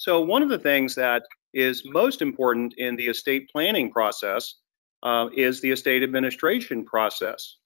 So one of the things that is most important in the estate planning process uh, is the estate administration process.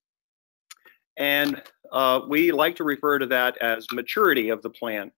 And uh, we like to refer to that as maturity of the plan.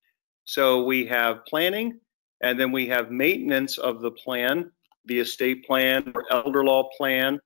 So we have planning, and then we have maintenance of the plan, the estate plan or elder law plan,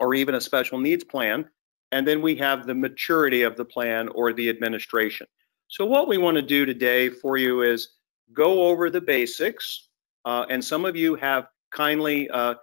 or even a special needs plan. And then we have the maturity of the plan or the administration. So what we want to do today for you is go over the basics. Uh, and some of you have kindly uh,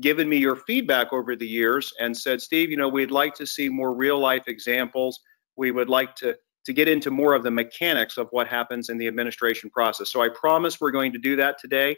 given me your feedback over the years and said, Steve, you know, we'd like to see more real life examples. We would like to to get into more of the mechanics of what happens in the administration process. So I promise we're going to do that today.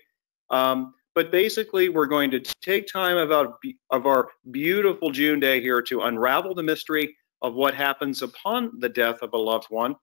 Um, but basically, we're going to take time of our, of our beautiful June day here to unravel the mystery of what happens upon the death of a loved one.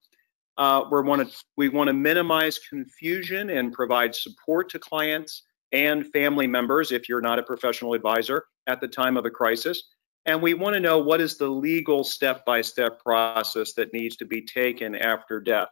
Uh, we want to we want to minimize confusion and provide support to clients and family members if you're not a professional advisor at the time of a crisis. And we want to know what is the legal step by step process that needs to be taken after death.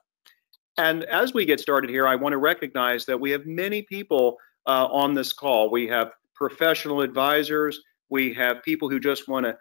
And as we get started here, I want to recognize that we have many people uh, on this call. We have professional advisors, we have people who just want to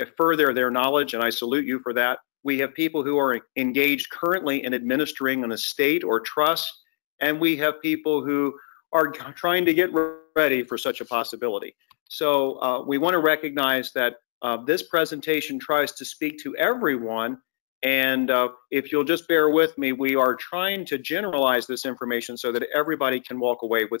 further their knowledge, and I salute you for that. We have people who are engaged currently in administering an estate or trust, and we have people who are trying to get ready for such a possibility. So uh, we want to recognize that uh, this presentation tries to speak to everyone. And uh, if you'll just bear with me, we are trying to generalize this information so that everybody can walk away with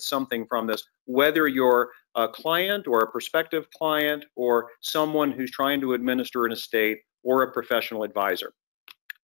something from this, whether you're a client or a prospective client or someone who's trying to administer an estate or a professional advisor.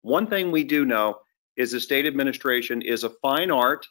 One thing we do know is the estate administration is a fine art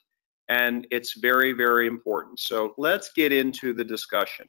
and it's very, very important. So let's get into the discussion.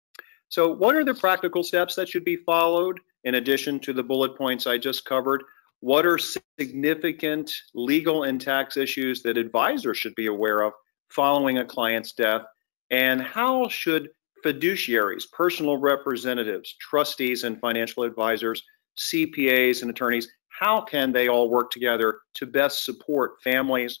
So what are the practical steps that should be followed in addition to the bullet points I just covered? What are significant legal and tax issues that advisors should be aware of following a client's death? And how should fiduciaries, personal representatives, trustees and financial advisors, CPAs and attorneys, how can they all work together to best support families,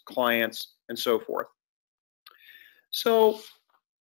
clients, and so forth? So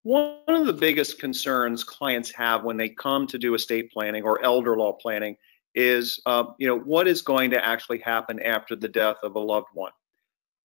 one of the biggest concerns clients have when they come to do estate planning or elder law planning is, uh, you know, what is going to actually happen after the death of a loved one.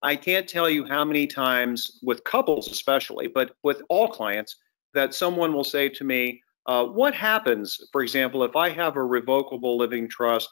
I can't tell you how many times, with couples especially, but with all clients, that someone will say to me, uh, What happens, for example, if I have a revocable living trust?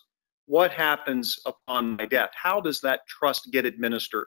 What happens upon my death? How does that trust get administered?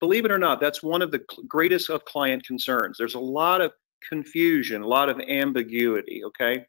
Believe it or not, that's one of the greatest of client concerns. There's a lot of confusion, a lot of ambiguity, okay?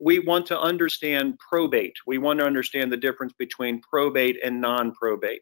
We want to understand probate. We want to understand the difference between probate and non probate.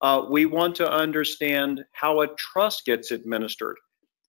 Uh, we want to understand how a trust gets administered.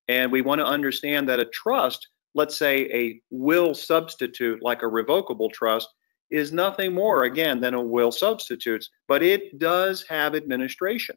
And we want to understand that a trust, let's say a will substitute like a revocable trust, is nothing more, again, than a will substitutes, but it does have administration.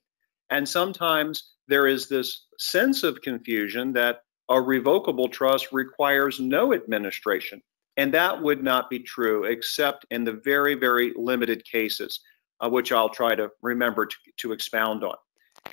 And sometimes there is this sense of confusion that a revocable trust requires no administration. And that would not be true except in the very, very limited cases, uh, which I'll try to remember to, to expound on.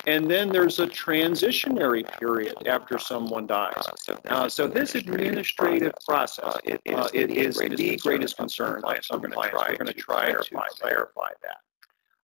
And then there's a transitionary period after someone dies. Uh, so this administrative process it is, uh, it is the greatest concern. So we're going to try, going to try to clarify that.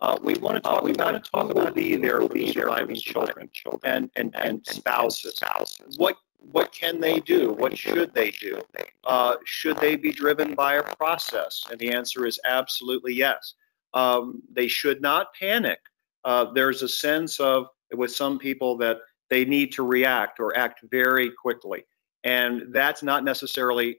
Uh, we want to talk. we want to talk about the their surviving children, children, and and and spouses. Spouses. What what can they do? What should they do? Uh, should they be driven by a process? And the answer is absolutely yes. Um, they should not panic. Uh, there's a sense of, with some people, that they need to react or act very quickly. And that's not necessarily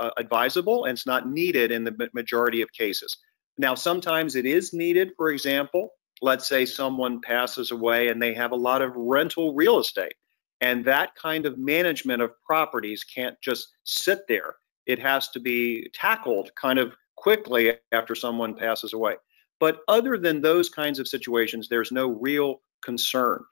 uh, advisable and it's not needed in the majority of cases. Now, sometimes it is needed. For example, let's say someone passes away and they have a lot of rental real estate and that kind of management of properties can't just sit there. It has to be tackled kind of quickly after someone passes away. But other than those kinds of situations, there's no real concern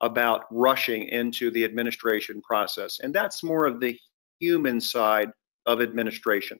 about rushing into the administration process. And that's more of the human side of administration.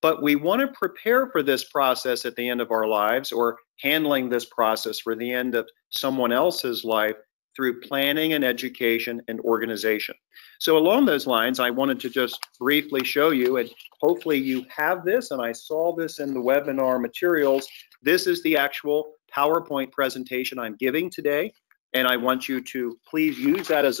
But we want to prepare for this process at the end of our lives or handling this process for the end of someone else's life through planning and education and organization. So along those lines, I wanted to just briefly show you, and hopefully you have this, and I saw this in the webinar materials. This is the actual PowerPoint presentation I'm giving today, and I want you to please use that as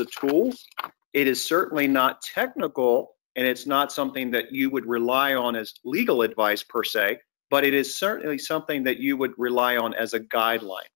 a tool. It is certainly not technical, and it's not something that you would rely on as legal advice per se, but it is certainly something that you would rely on as a guideline.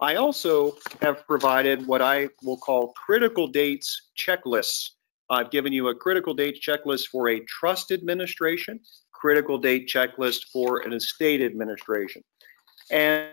I also have provided what I will call critical dates checklists. I've given you a critical date checklist for a trust administration, critical date checklist for an estate administration. And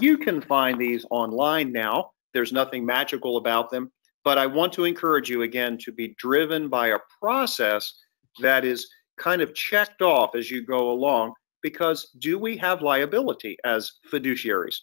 you can find these online now. There's nothing magical about them, but I want to encourage you again to be driven by a process that is kind of checked off as you go along because do we have liability as fiduciaries?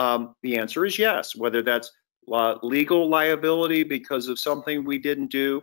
Um, the answer is yes, whether that's legal liability because of something we didn't do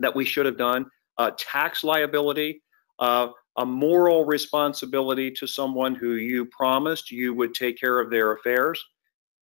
that we should have done, uh, tax liability, uh, a moral responsibility to someone who you promised you would take care of their affairs,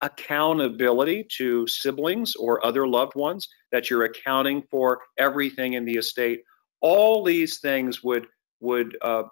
accountability to siblings or other loved ones that you're accounting for everything in the estate. All these things would would uh,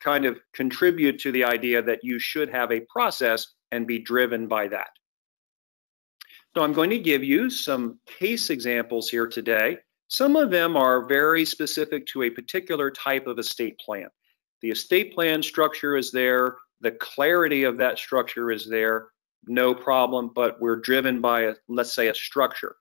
kind of contribute to the idea that you should have a process and be driven by that. So I'm going to give you some case examples here today. Some of them are very specific to a particular type of estate plan. The estate plan structure is there, the clarity of that structure is there, no problem, but we're driven by, a, let's say, a structure.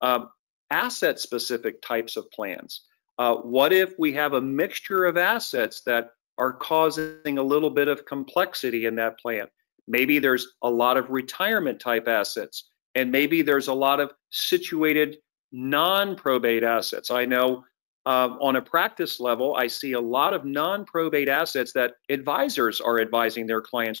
Um, asset specific types of plans. Uh, what if we have a mixture of assets that are causing a little bit of complexity in that plan? Maybe there's a lot of retirement type assets, and maybe there's a lot of situated non probate assets. I know um, on a practice level, I see a lot of non probate assets that advisors are advising their clients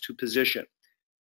to position.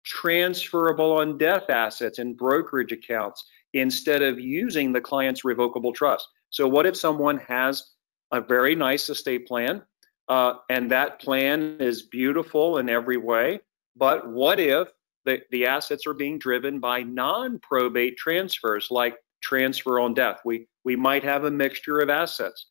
Transferable on death assets and brokerage accounts instead of using the client's revocable trust. So, what if someone has a very nice estate plan uh, and that plan is beautiful in every way? But what if the, the assets are being driven by non-probate transfers like transfer on death? We, we might have a mixture of assets.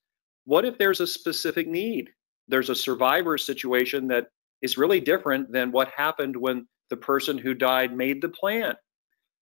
What if there's a specific need? There's a survivor situation that is really different than what happened when the person who died made the plan.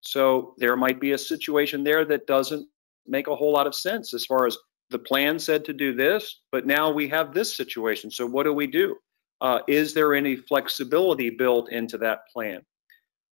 So there might be a situation there that doesn't make a whole lot of sense as far as the plan said to do this, but now we have this situation. So what do we do? Uh, is there any flexibility built into that plan?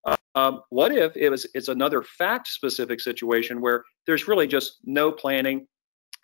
Uh, um, what if it was it's another fact specific situation where there's really just no planning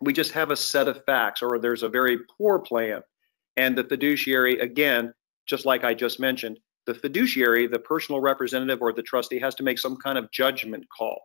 we just have a set of facts or there's a very poor plan and the fiduciary again just like i just mentioned the fiduciary the personal representative or the trustee has to make some kind of judgment call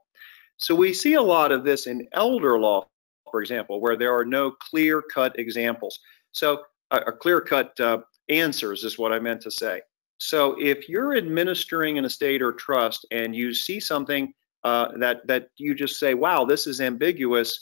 so we see a lot of this in elder law for example where there are no clear cut examples so a, a clear cut uh, answers is what I meant to say. So if you're administering an estate or trust and you see something uh, that that you just say, "Wow, this is ambiguous,"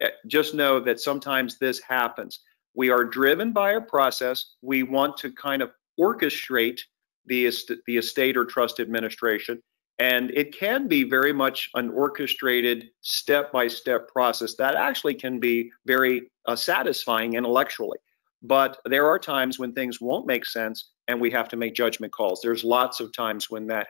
eh, just know that sometimes this happens. We are driven by a process. We want to kind of orchestrate the the estate or trust administration, and it can be very much an orchestrated step-by-step process that actually can be very uh, satisfying intellectually. But there are times when things won't make sense and we have to make judgment calls. There's lots of times when that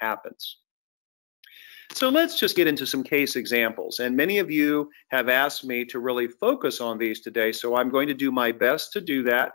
happens. So let's just get into some case examples. And many of you have asked me to really focus on these today. So I'm going to do my best to do that.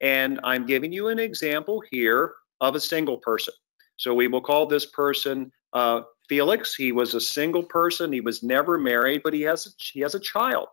And I'm giving you an example here of a single person. So we will call this person uh, Felix. He was a single person. He was never married, but he has a, he has a child.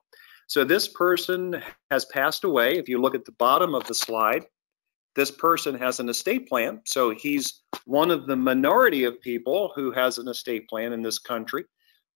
So this person has passed away. If you look at the bottom of the slide, this person has an estate plan. So he's one of the minority of people who has an estate plan in this country.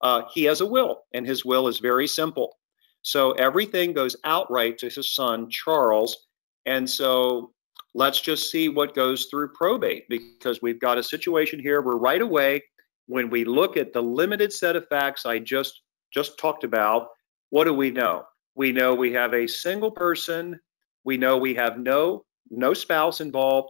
Uh, he has a will, and his will is very simple. So everything goes outright to his son, Charles. And so let's just see what goes through probate because we've got a situation here where right away, when we look at the limited set of facts I just just talked about, what do we know? We know we have a single person. We know we have no no spouse involved.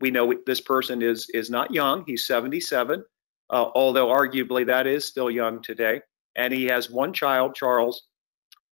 We know we, this person is is not young. He's 77, uh, although arguably that is still young today. and he has one child, Charles.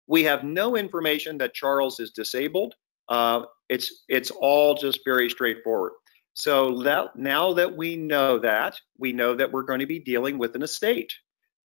We have no information that Charles is disabled. Uh, it's it's all just very straightforward. So that, now that we know that, we know that we're going to be dealing with an estate.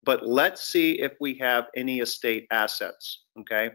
But let's see if we have any estate assets. Okay,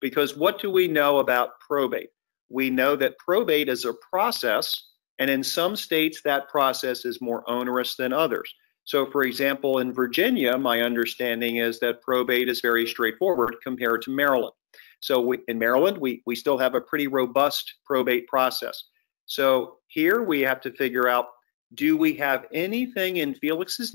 because what do we know about probate? We know that probate is a process, and in some states, that process is more onerous than others. So, for example, in Virginia, my understanding is that probate is very straightforward compared to Maryland. So, we, in Maryland, we, we still have a pretty robust probate process. So, here we have to figure out do we have anything in Felix's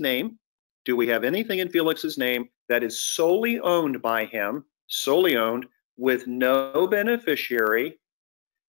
name? Do we have anything in Felix's name that is solely owned by him, solely owned, with no beneficiary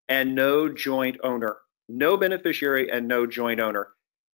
and no joint owner? No beneficiary and no joint owner.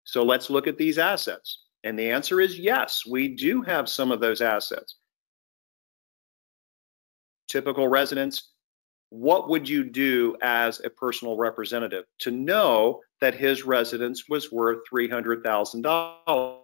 So let's look at these assets. And the answer is yes, we do have some of those assets. Typical residence, what would you do as a personal representative to know that his residence was worth $300,000?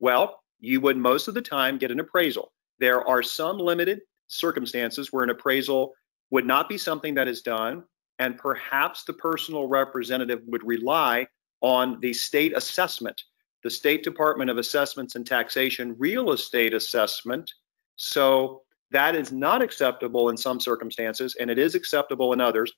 Well, you would most of the time get an appraisal. There are some limited circumstances where an appraisal would not be something that is done, and perhaps the personal representative would rely on the state assessment the State Department of Assessments and Taxation real estate assessment. So that is not acceptable in some circumstances, and it is acceptable in others.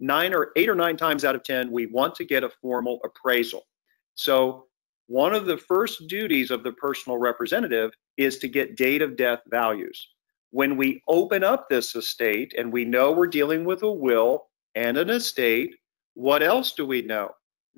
Nine or eight or nine times out of 10, we want to get a formal appraisal. So one of the first duties of the personal representative is to get date of death values. When we open up this estate and we know we're dealing with a will and an estate, what else do we know?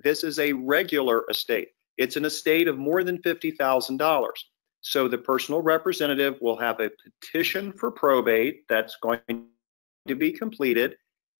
This is a regular estate. It's an estate of more than $50,000. So the personal representative will have a petition for probate that's going to be completed,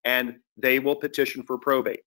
and they will petition for probate.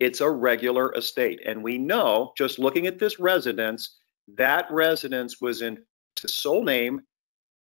It's a regular estate. And we know, just looking at this residence, that residence was in sole name,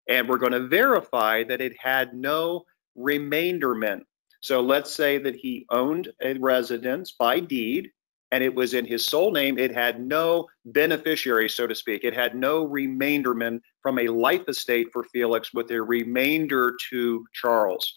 and we're going to verify that it had no remainderment. So let's say that he owned a residence by deed and it was in his sole name. It had no beneficiary, so to speak. It had no remainderment from a life estate for Felix with a remainder to Charles.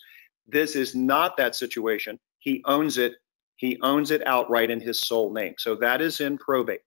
This is not that situation. He owns it. He owns it outright in his sole name. So that is in probate.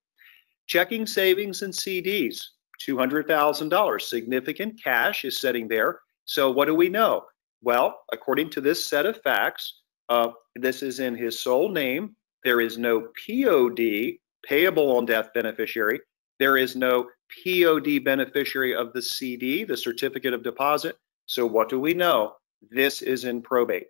Checking savings and CDs, $200,000. Significant cash is sitting there. So what do we know? Well, according to this set of facts, uh, this is in his sole name. There is no POD, payable on death beneficiary. There is no POD beneficiary of the CD, the certificate of deposit. So what do we know? This is in probate.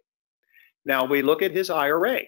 Now we look at his IRA.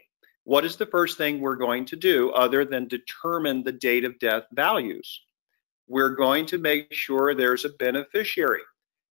What is the first thing we're going to do other than determine the date of death values? We're going to make sure there's a beneficiary.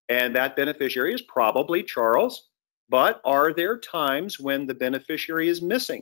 And that beneficiary is probably Charles. But are there times when the beneficiary is missing?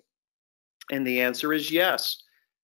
And the answer is yes.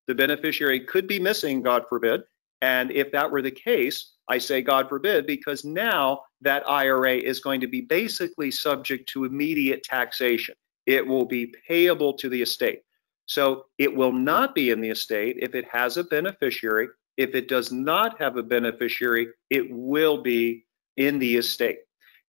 The beneficiary could be missing, God forbid. And if that were the case, I say God forbid, because now that IRA is going to be basically subject to immediate taxation. It will be payable to the estate. So it will not be in the estate if it has a beneficiary. If it does not have a beneficiary, it will be in the estate.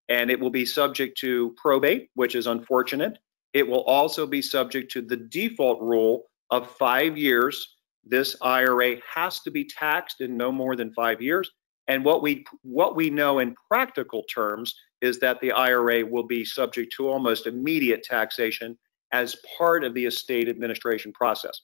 And it will be subject to probate, which is unfortunate. It will also be subject to the default rule of five years. This IRA has to be taxed in no more than five years. And what we what we know in practical terms is that the IRA will be subject to almost immediate taxation as part of the estate administration process.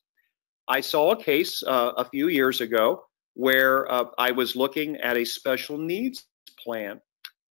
I saw a case uh, a few years ago where uh, I was looking at a special needs plan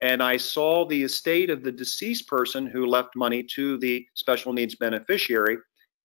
and I saw the estate of the deceased person who left money to the special needs beneficiary.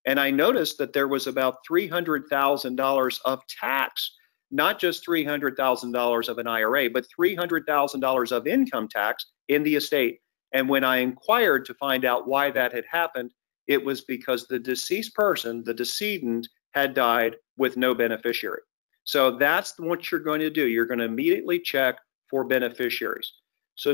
And I noticed that there was about $300,000 of tax, not just $300,000 of an IRA, but $300,000 of income tax in the estate. And when I inquired to find out why that had happened, it was because the deceased person, the decedent, had died with no beneficiary. So that's what you're going to do. You're going to immediately check for beneficiaries. So,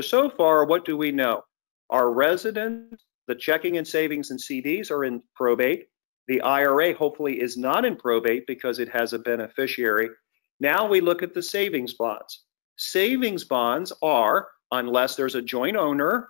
so far, what do we know? Our residents, the checking and savings and CDs are in probate. The IRA hopefully is not in probate because it has a beneficiary. Now we look at the savings bonds. Savings bonds are, unless there's a joint owner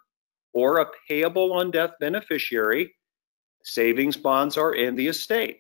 or a payable on death beneficiary, savings bonds are in the estate.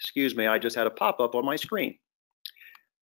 Excuse me, I just had a pop up on my screen.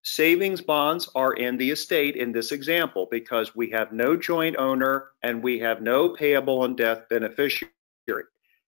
Savings bonds are in the estate in this example because we have no joint owner and we have no payable on death beneficiary.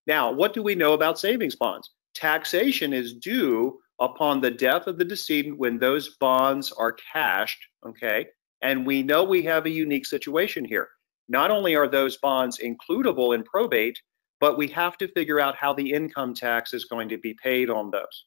Now, what do we know about savings bonds? Taxation is due upon the death of the decedent when those bonds are cashed, okay? And we know we have a unique situation here. Not only are those bonds includable in probate, but we have to figure out how the income tax is going to be paid on those.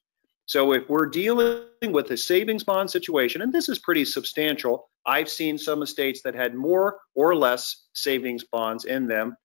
So if we're dealing with a savings bond situation, and this is pretty substantial, I've seen some estates that had more or less savings bonds in them,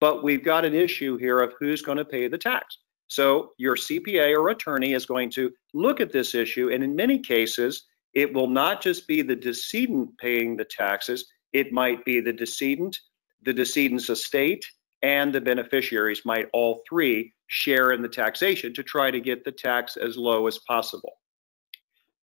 but we've got an issue here of who's going to pay the tax. So your CPA or attorney is going to look at this issue, and in many cases, it will not just be the decedent paying the taxes, it might be the decedent, the decedent's estate, and the beneficiaries might all three share in the taxation to try to get the tax as low as possible.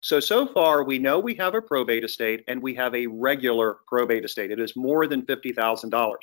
So, so far, we know we have a probate estate and we have a regular probate estate. It is more than $50,000.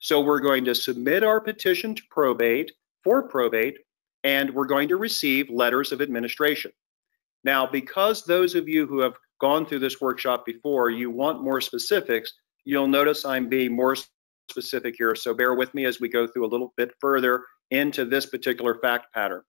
So we're going to submit our petition to probate for probate and we're going to receive letters of administration. Now, because those of you who have gone through this workshop before, you want more specifics, you'll notice I'm being more specific here. So bear with me as we go through a little bit further into this particular fact pattern.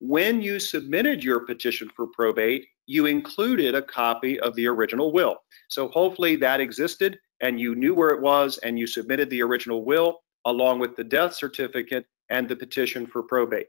When you submitted your petition for probate, you included a copy of the original will. So hopefully that existed and you knew where it was and you submitted the original will along with the death certificate and the petition for probate.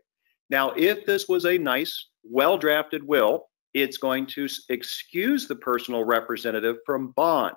Now, if this was a nice, well drafted will, it's going to excuse the personal representative from bond.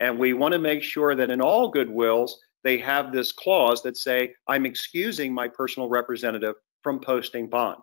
And we want to make sure that in all good wills, they have this clause that say, I'm excusing my personal representative from posting bond.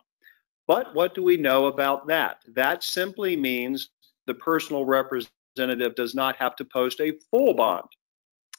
But what do we know about that? That simply means the personal representative does not have to post a full bond.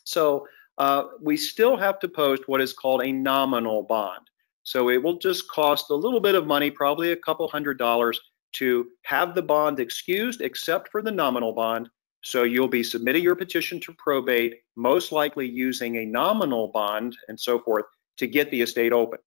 So uh, we still have to post what is called a nominal bond. So it will just cost a little bit of money, probably a couple hundred dollars, to have the bond excused except for the nominal bond. So you'll be submitting your petition to probate, most likely using a nominal bond and so forth to get the estate open.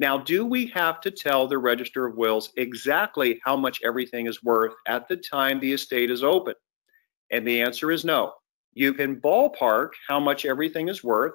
Now, do we have to tell the Register of Wills exactly how much everything is worth at the time the estate is open? And the answer is no. You can ballpark how much everything is worth.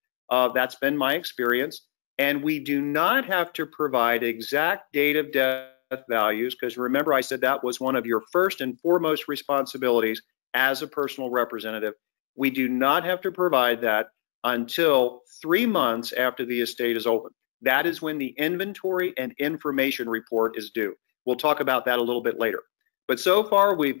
Uh, that's been my experience. And we do not have to provide exact date of death values because remember, I said that was one of your first and foremost responsibilities as a personal representative. We do not have to provide that until three months after the estate is open. That is when the inventory and information report is due. We'll talk about that a little bit later. But so far, we've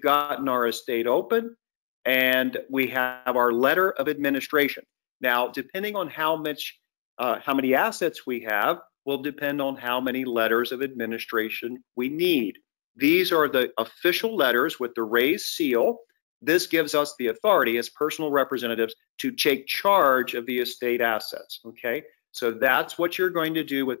gotten our estate open and we have our letter of administration. Now, depending on how much, uh, how many assets we have, will depend on how many letters of administration we need. These are the official letters with the raised seal. This gives us the authority as personal representatives to take charge of the estate assets. Okay, so that's what you're going to do with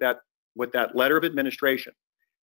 that with that letter of administration.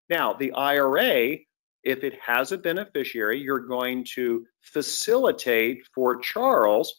Now, the IRA, if it has a beneficiary, you're going to facilitate for Charles.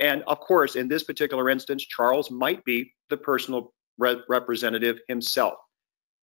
And of course, in this particular instance, Charles might be the personal re representative himself.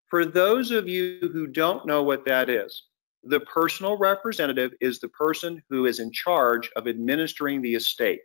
For those of you who don't know what that is, the personal representative is the person who is in charge of administering the estate.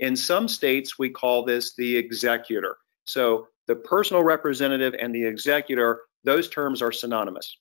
In some states, we call this the executor. So the personal representative and the executor, those terms are synonymous.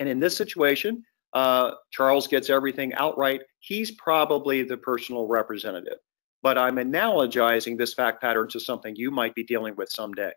And in this situation, uh, Charles gets everything outright. He's probably the personal representative. But I'm analogizing this fact pattern to something you might be dealing with someday.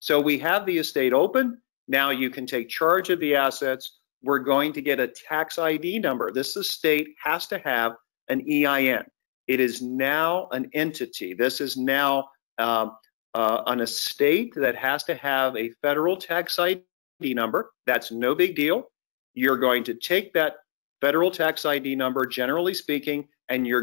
So we have the estate open. Now you can take charge of the assets. We're going to get a tax ID number. This estate has to have an EIN. It is now an entity. This is now um, uh, an estate that has to have a federal tax ID number. That's no big deal. You're going to take that federal tax ID number, generally speaking, and you're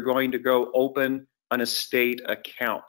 going to go open an estate account.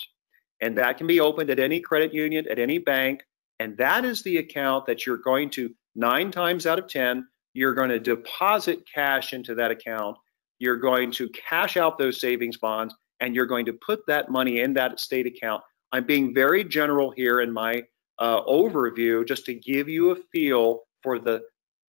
And that can be opened at any credit union, at any bank. And that is the account that you're going to, nine times out of 10, you're going to deposit cash into that account you're going to cash out those savings bonds and you're going to put that money in that estate account. I'm being very general here in my uh, overview just to give you a feel for the,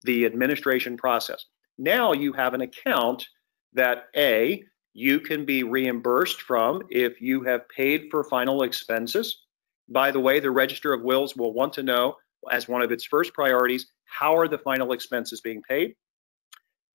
the administration process. Now you have an account that A, you can be reimbursed from if you have paid for final expenses. By the way, the Register of Wills will want to know as one of its first priorities, how are the final expenses being paid?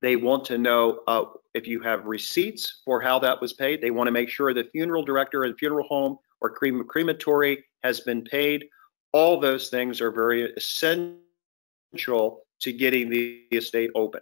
They want to know uh, if you have receipts for how that was paid. They want to make sure the funeral director and funeral home or crem crematory has been paid. All those things are very essential to getting the estate open.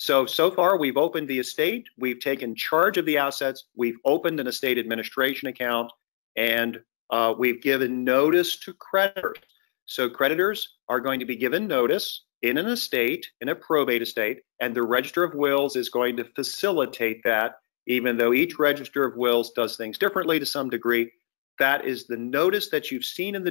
So, so far we've opened the estate, we've taken charge of the assets, we've opened an estate administration account, and uh, we've given notice to creditors. So creditors are going to be given notice in an estate, in a probate estate, and the Register of Wills is going to facilitate that, even though each Register of Wills does things differently to some degree. That is the notice that you've seen in the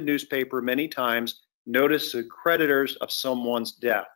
newspaper many times, notice to creditors of someone's death.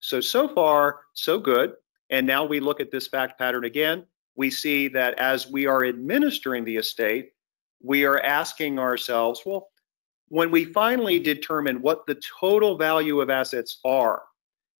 So, so far, so good. And now we look at this fact pattern again. We see that as we are administering the estate, we are asking ourselves, well, when we finally determine what the total value of assets are,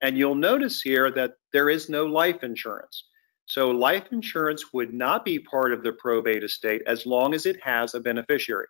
and you'll notice here that there is no life insurance. So life insurance would not be part of the probate estate as long as it has a beneficiary.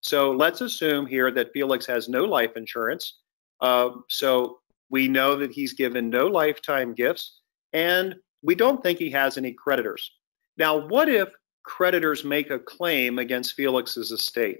So let's assume here that Felix has no life insurance. Uh, so we know that he's given no lifetime gifts, and we don't think he has any creditors. Now, what if creditors make a claim against Felix's estate?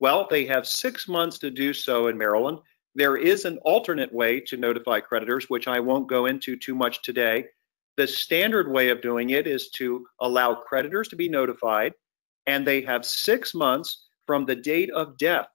Well, they have six months to do so in Maryland. There is an alternate way to notify creditors, which I won't go into too much today. The standard way of doing it is to allow creditors to be notified, and they have six months from the date of death.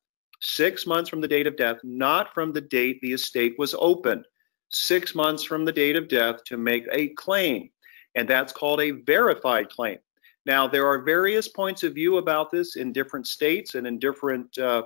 Six months from the date of death, not from the date the estate was opened. Six months from the date of death to make a claim, and that's called a verified claim. Now, there are various points of view about this in different states and in different uh,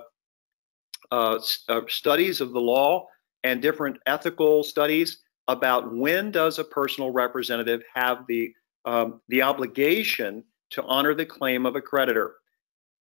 uh, uh, studies of the law and different ethical studies about when does a personal representative have the um, the obligation to honor the claim of a creditor.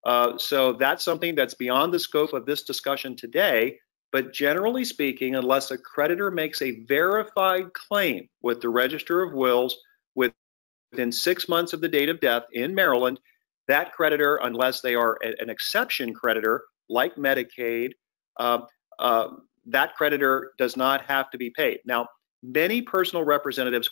Uh, so that's something that's beyond the scope of this discussion today. But generally speaking, unless a creditor makes a verified claim with the Register of Wills within six months of the date of death in Maryland, that creditor, unless they are a, an exception creditor like Medicaid, uh, uh, that creditor does not have to be paid. Now, many personal representatives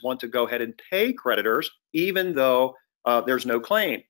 want to go ahead and pay creditors even though uh, there's no claim.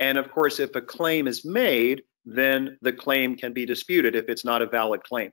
And of course, if a claim is made, then the claim can be disputed if it's not a valid claim.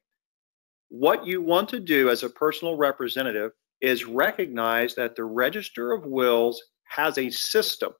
What you want to do as a personal representative is recognize that the Register of Wills has a system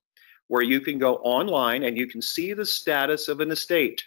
where you can go online and you can see the status of an estate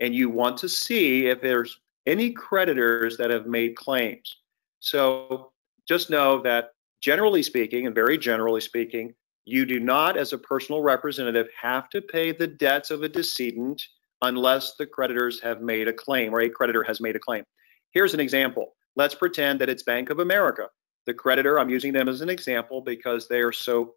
and you want to see if there's any creditors that have made claims. So just know that generally speaking, and very generally speaking, you do not, as a personal representative, have to pay the debts of a decedent unless the creditors have made a claim or a creditor has made a claim. Here's an example. Let's pretend that it's Bank of America the creditor, I'm using them as an example because they are so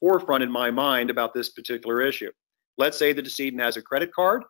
forefront in my mind about this particular issue. Let's say the decedent has a credit card,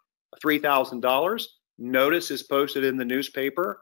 $3,000. Notice is posted in the newspaper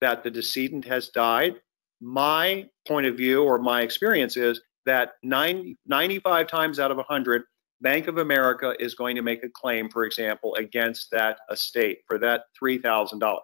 that the decedent has died. My point of view or my experience is that 90, 95 times out of 100, Bank of America is going to make a claim, for example, against that estate for that $3,000.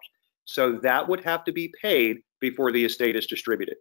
So that would have to be paid before the estate is distributed.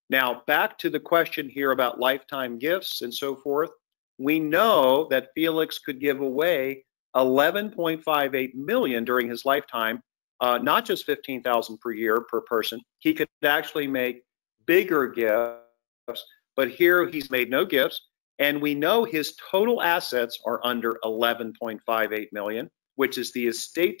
Now, back to the question here about lifetime gifts and so forth. We know that Felix could give away 11.58 million during his lifetime, uh, not just 15,000 per year per person. He could actually make bigger gifts, but here he's made no gifts. And we know his total assets are under 11.58 million, which is the estate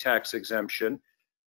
tax exemption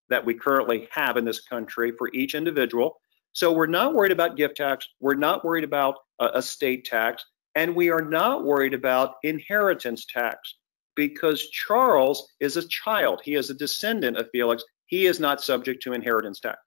that we currently have in this country for each individual. So we're not worried about gift tax. We're not worried about uh, estate tax. And we are not worried about inheritance tax because Charles is a child. He is a descendant of Felix. He is not subject to inheritance tax.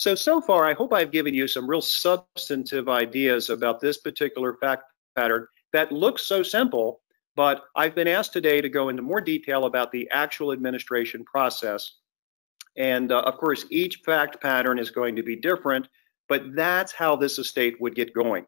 So, so far, I hope I've given you some real substantive ideas about this particular fact pattern that looks so simple, but I've been asked today to go into more detail about the actual administration process. And uh, of course, each fact pattern is going to be different, but that's how this estate would get going.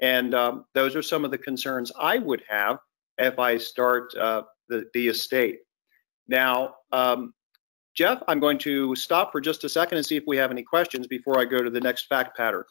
And um, those are some of the concerns I would have if I start uh, the, the estate. Now, um, Jeff, I'm going to stop for just a second and see if we have any questions before I go to the next fact pattern.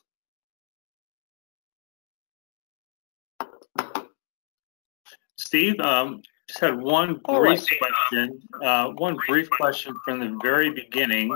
Steve, um, just had one brief right. question. Uh, one brief question from the very beginning.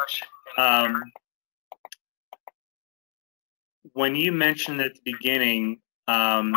Um, when you mentioned at the beginning, um,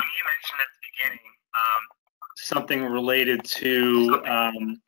something related to um,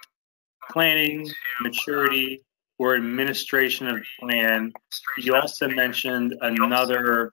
planning, maturity, or administration of plan, you also mentioned another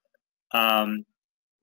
um,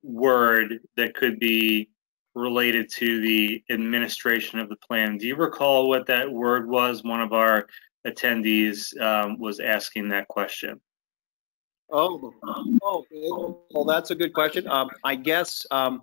word that could be related to the administration of the plan. Do you recall what that word was? One of our attendees um, was asking that question. Oh, oh, well, that's a good question. Um, I guess um,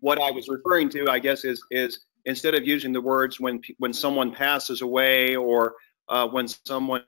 what I was referring to, I guess, is is instead of using the words when when someone passes away or uh, when someone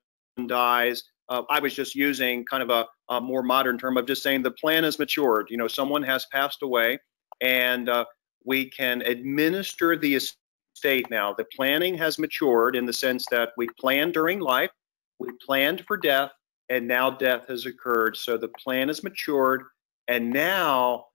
dies, uh, I was just using kind of a, a more modern term of just saying the plan has matured. You know, someone has passed away, and uh, we can administer the estate now. The planning has matured in the sense that we planned during life, we planned for death, and now death has occurred. So the plan has matured, and now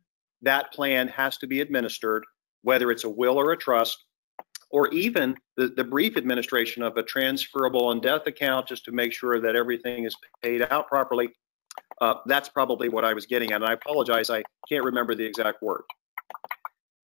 that plan has to be administered, whether it's a will or a trust, or even the, the brief administration of a transferable and death account just to make sure that everything is paid out properly. Uh, that's probably what I was getting at. And I apologize, I can't remember the exact word.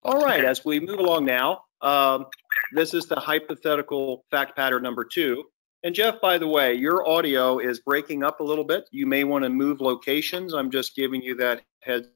All right, as we move along now, um, this is the hypothetical fact pattern number two. And Jeff, by the way, your audio is breaking up a little bit. You may want to move locations. I'm just giving you that heads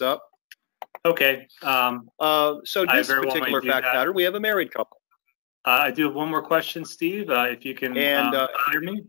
up. Okay, um, Uh, so this particular fact that. pattern, we have a married couple. uh, I do have one more question, Steve, uh, if you can And, um, uh, hear me.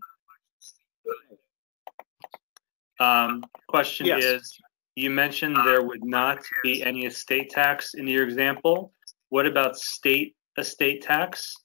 Um, question Yes. is, you mentioned there would not be any estate tax in your example. What about state estate tax?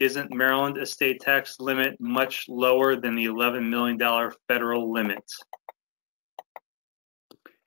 Isn't Maryland estate tax limit much lower than the $11 million federal limit?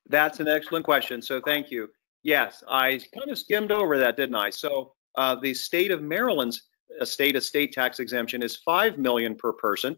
That's an excellent question. So thank you. Yes, I kind of skimmed over that, didn't I? So uh, the state of Maryland's estate estate tax exemption is five million per person,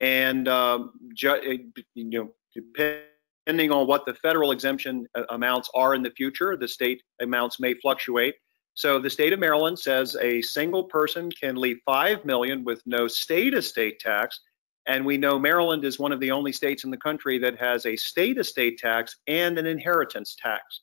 and um, ju- you know depending on what the federal exemption uh, amounts are in the future, the state amounts may fluctuate. So the state of Maryland says a single person can leave five million with no state estate tax, and we know Maryland is one of the only states in the country that has a state estate tax and an inheritance tax.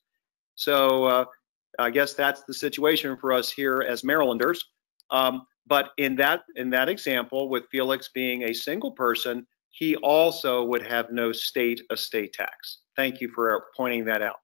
So uh, I guess that's the situation for us here as Marylanders. Um, but in that in that example, with Felix being a single person, he also would have no state estate tax. Thank you for pointing that out.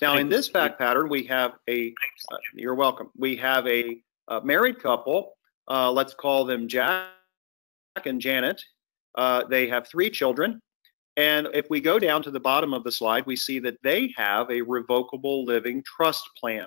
Now, in this fact pattern, we have a. Uh, you're welcome. We have a, uh married couple. Uh, let's call them Jack and Janet. Uh, they have three children. And if we go down to the bottom of the slide, we see that they have a revocable living trust plan.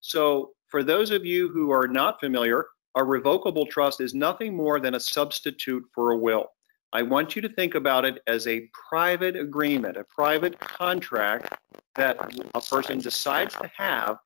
So, for those of you who are not familiar, a revocable trust is nothing more than a substitute for a will. I want you to think about it as a private agreement, a private contract that a person decides to have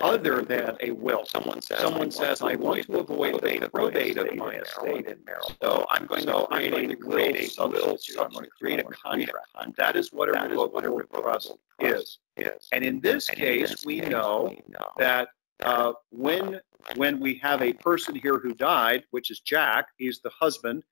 other than a will. Someone says, Someone says, I want to avoid the probate of my estate. In Maryland. So I'm going to create a create a substitute. I'm going to create a contract. That is what a revocable trust is. Is. And in this case, we know that uh, when when we have a person here who died, which is Jack, he's the husband.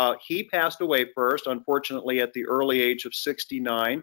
Uh, he passed away first, unfortunately, at the early age of 69,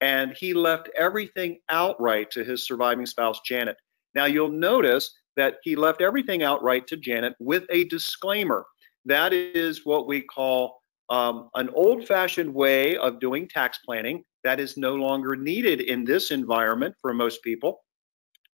and he left everything outright to his surviving spouse, Janet. Now, you'll notice that he left everything outright to Janet with a disclaimer. That is what we call um, an old fashioned way of doing tax planning that is no longer needed in this environment for most people.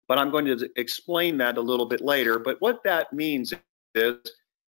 But I'm going to explain that a little bit later. But what that means is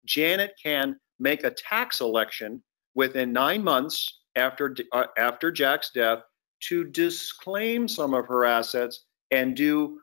Janet can make a tax election within nine months after, uh, after Jack's death to disclaim some of her assets and do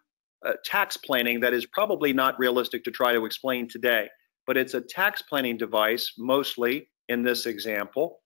uh, tax planning that is probably not realistic to try to explain today, but it's a tax planning device mostly in this example,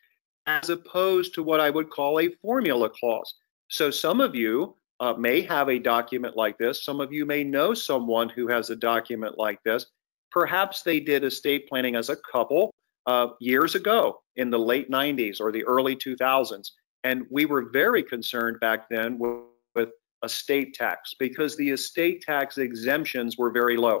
as opposed to what I would call a formula clause. So some of you uh, may have a document like this. Some of you may know someone who has a document like this. Perhaps they did estate planning as a couple uh, years ago in the late 90s or the early 2000s. And we were very concerned back then with, with estate tax because the estate tax exemptions were very low.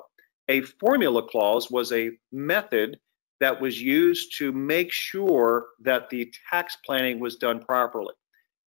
A formula clause was a method that was used to make sure that the tax planning was done properly.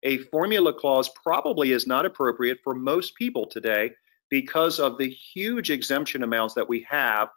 A formula clause probably is not appropriate for most people today because of the huge exemption amounts that we have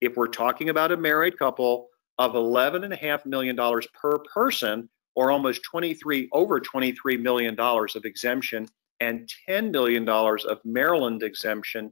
if we're talking about a married couple of $11.5 million per person or almost 23 over 23 million dollars of exemption and 10 million dollars of Maryland exemption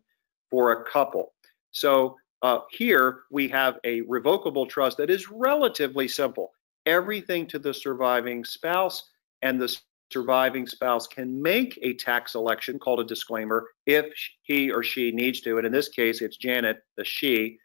for a couple. So uh, here we have a revocable trust that is relatively simple. Everything to the surviving spouse, and the surviving spouse can make a tax election called a disclaimer if he or she needs to. And in this case, it's Janet, the she.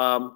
Um,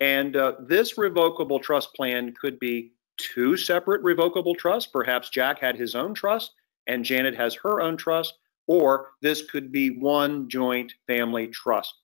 and uh, this revocable trust plan could be two separate revocable trusts. Perhaps Jack had his own trust and Janet has her own trust, or this could be one joint family trust.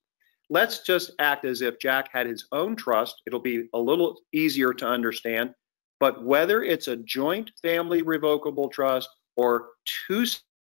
Let's just act as if Jack had his own trust. It'll be a little easier to understand. But whether it's a joint family revocable trust or two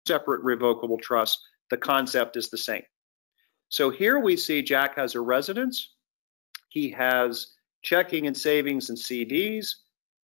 separate revocable trusts, the concept is the same. So here we see Jack has a residence. He has checking and savings and CDs.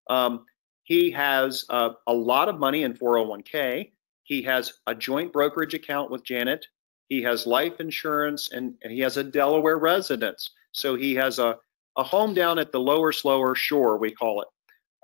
Um, he has uh, a lot of money in 401k. He has a joint brokerage account with Janet. He has life insurance and, and he has a Delaware residence. So he has a, a home down at the lower, slower shore, we call it.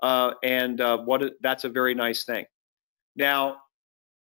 Uh, and uh, what that's a very nice thing. Now,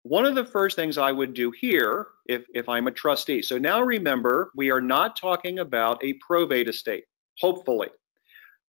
one of the first things I would do here, if, if I'm a trustee, so now remember, we are not talking about a probate estate, hopefully.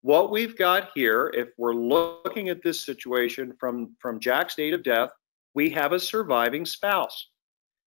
What we've got here, if we're looking at this situation from, from Jack's date of death, we have a surviving spouse.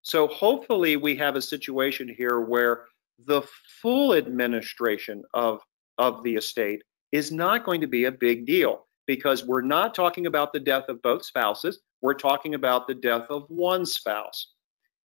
So hopefully we have a situation here where the full administration of, of the estate is not going to be a big deal because we're not talking about the death of both spouses. We're talking about the death of one spouse.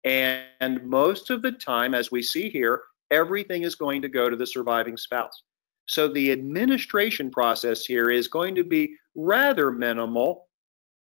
And, and most of the time, as we see here, everything is going to go to the surviving spouse. So the administration process here is going to be rather minimal.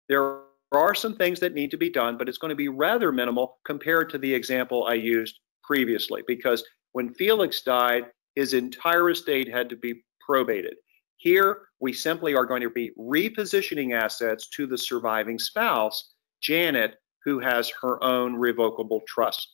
There are some things that need to be done, but it's going to be rather minimal compared to the example I used previously. Because when Felix died, his entire estate had to be probated. Here, we simply are going to be repositioning assets to the surviving spouse, Janet, who has her own revocable trust.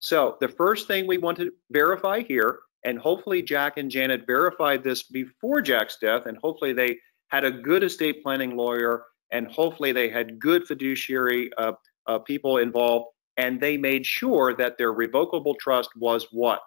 So the first thing we want to verify here and hopefully, Jack and Janet verified this before Jack's death, and hopefully, they had a good estate planning lawyer, and hopefully, they had good fiduciary uh, uh, people involved, and they made sure that their revocable trust was what?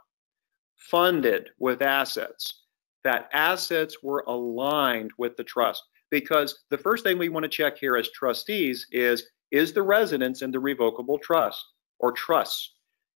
Funded with assets, that assets were aligned with the trust. Because the first thing we want to check here as trustees is is the residence in the revocable trust or trusts?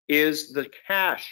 Is the cash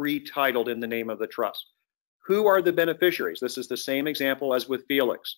retitled in the name of the trust. Who are the beneficiaries? This is the same example as with Felix.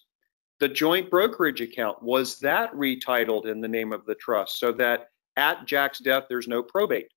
The joint brokerage account, was that retitled in the name of the trust so that at Jack's death, there's no probate?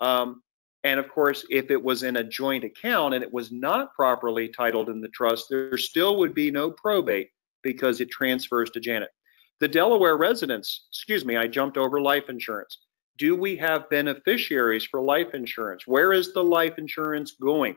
Um, and of course, if it was in a joint account and it was not properly titled in the trust, there still would be no probate because it transfers to Janet. The Delaware residence, excuse me, I jumped over life insurance. Do we have beneficiaries for life insurance? Where is the life insurance going?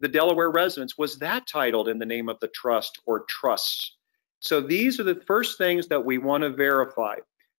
The Delaware residence, was that titled in the name of the trust or trusts? So these are the first things that we want to verify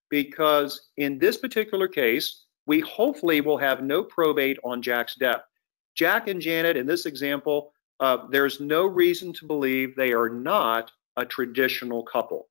because in this particular case, we hopefully will have no probate on Jack's death. Jack and Janet, in this example, uh, there's no reason to believe they are not a traditional couple.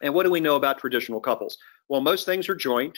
And what do we know about traditional couples? Well, most things are joint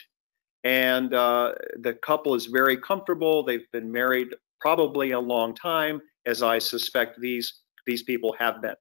and uh, the couple is very comfortable. They've been married probably a long time, as I suspect these these people have been.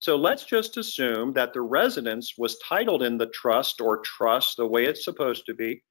So let's just assume that the residence was titled in the trust or trust the way it's supposed to be.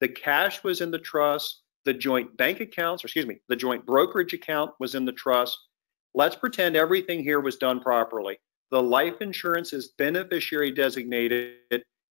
The cash was in the trust. the joint bank accounts, or excuse me, the joint brokerage account was in the trust. Let's pretend everything here was done properly. The life insurance is beneficiary designated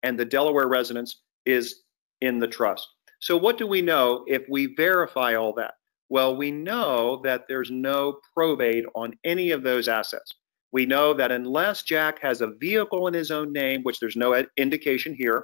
and the Delaware residence is in the trust. So what do we know if we verify all that? Well, we know that there's no probate on any of those assets. We know that unless Jack has a vehicle in his own name, which there's no indication here,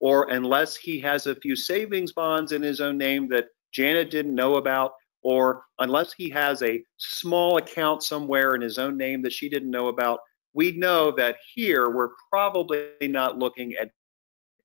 or unless he has a few savings bonds in his own name that Janet didn't know about, or unless he has a small account somewhere in his own name that she didn't know about, we know that here we're probably not looking at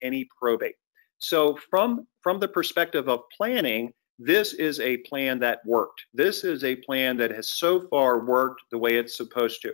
any probate. So from, from the perspective of planning, this is a plan that worked. This is a plan that has so far worked the way it's supposed to.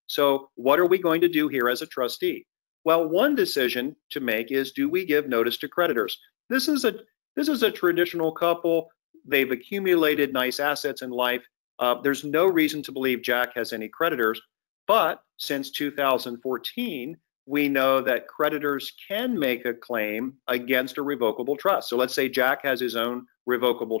So what are we going to do here as a trustee? Well, one decision to make is do we give notice to creditors? This is a this is a traditional couple. They've accumulated nice assets in life. Uh, there's no reason to believe Jack has any creditors. But since 2014, we know that creditors can make a claim against a revocable trust. So let's say Jack has his own revocable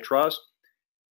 trust.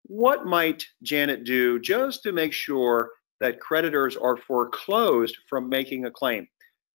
What might Janet do just to make sure that creditors are foreclosed from making a claim?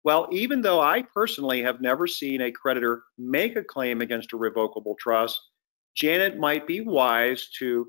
Well, even though I personally have never seen a creditor make a claim against a revocable trust, Janet might be wise to,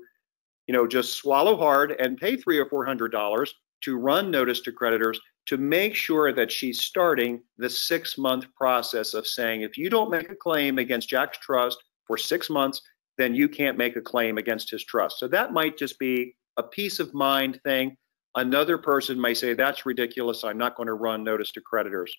you know, just swallow hard and pay three or four hundred dollars to run notice to creditors to make sure that she's starting the six month process of saying, if you don't make a claim against Jack's trust for six months, then you can't make a claim against his trust. So that might just be a peace of mind thing. Another person may say, that's ridiculous. I'm not going to run notice to creditors.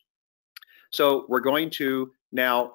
So we're going to now,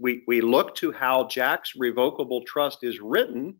we, we look to how Jack's revocable trust is written,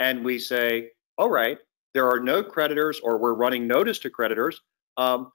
and we say, all right, there are no creditors, or we're running notice to creditors. Um,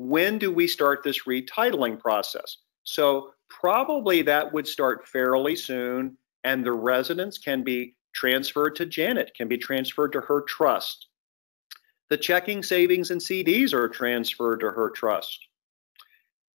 when do we start this retitling process? So probably that would start fairly soon and the residence can be transferred to Janet, can be transferred to her trust. The checking, savings, and CDs are transferred to her trust.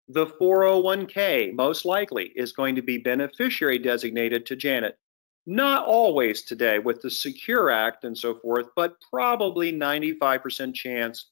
The 401k, most likely, is going to be beneficiary designated to Janet. Not always today with the Secure Act and so forth, but probably 95% chance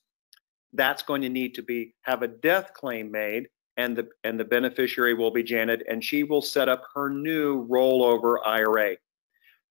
that's going to need to be have a death claim made and the and the beneficiary will be Janet and she will set up her new rollover IRA.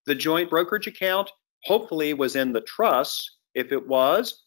The joint brokerage account hopefully was in the trust. If it was,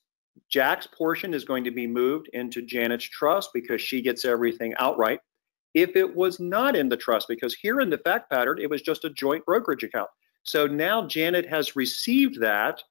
Jack's portion is going to be moved into Janet's trust because she gets everything outright. If it was not in the trust, because here in the fact pattern, it was just a joint brokerage account. So now Janet has received that,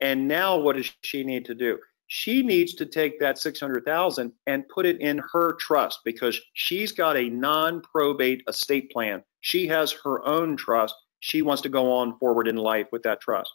and now what does she need to do? She needs to take that 600,000 and put it in her trust because she's got a non-probate estate plan. She has her own trust. She wants to go on forward in life with that trust.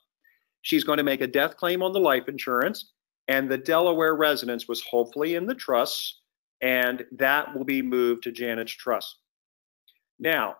She's going to make a death claim on the life insurance and the Delaware residence was hopefully in the trust and that will be moved to Janet's trust. Now,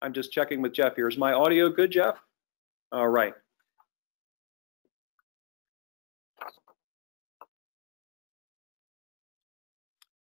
I'm just checking with Jeff here. Is my audio good, Jeff? All right.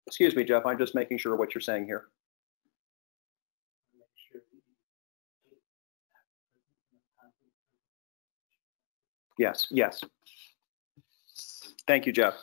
Excuse me, Jeff, I'm just making sure what you're saying here. Yes, yes. Thank you, Jeff.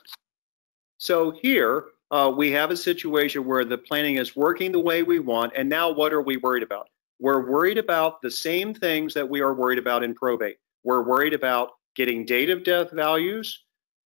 So here uh, we have a situation where the planning is working the way we want, and now what are we worried about? We're worried about the same things that we are worried about in probate. We're worried about getting date of death values.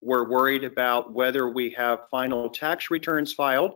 We're worried about whether we have final tax returns filed.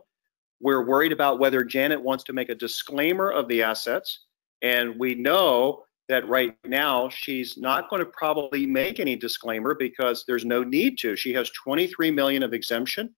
We're worried about whether Janet wants to make a disclaimer of the assets. And we know that right now she's not going to probably make any disclaimer because there's no need to. She has 23 million of exemption.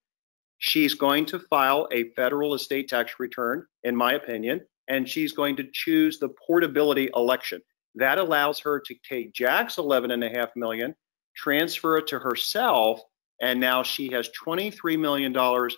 She's going to file a federal estate tax return, in my opinion, and she's going to choose the portability election. That allows her to take Jack's 11 and a half million transfer it to herself, and now she has $23 million of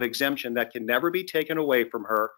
exemption that can never be taken away from her.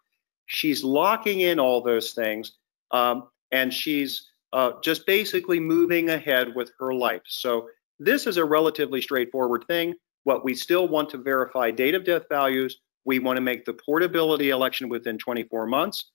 She's locking in all those things, um, and she's uh, just basically moving ahead with her life. So this is a relatively straightforward thing. What we still want to verify date of death values. We want to make the portability election within 24 months.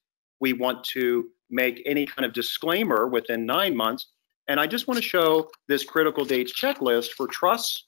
We want to make any kind of disclaimer within nine months. And I just want to show this critical dates checklist for trusts.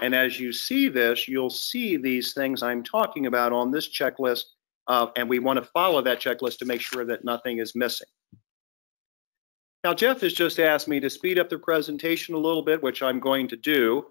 And as you see this, you'll see these things I'm talking about on this checklist. Uh, and we want to follow that checklist to make sure that nothing is missing. Now, Jeff has just asked me to speed up the presentation a little bit, which I'm going to do.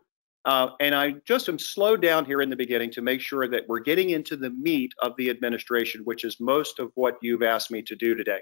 Uh, and I just am slowed down here in the beginning to make sure that we're getting into the meat of the administration, which is most of what you've asked me to do today.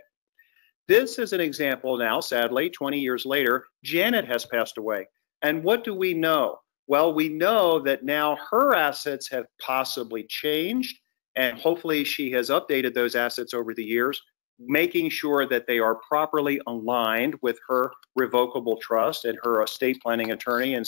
This is an example now, sadly, 20 years later, Janet has passed away. And what do we know? Well, we know that now her assets have possibly changed, and hopefully she has updated those assets over the years, making sure that they are properly aligned with her revocable trust and her estate planning attorney and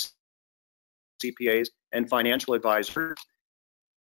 CPAs and financial advisors.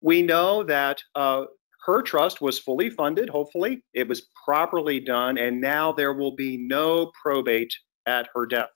We know that uh, her trust was fully funded, hopefully. It was properly done, and now there will be no probate at her death.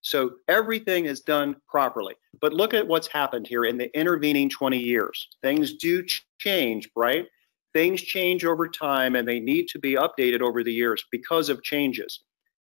So everything is done properly. But look at what's happened here in the intervening 20 years. Things do change, right? Things change over time and they need to be updated over the years because of changes.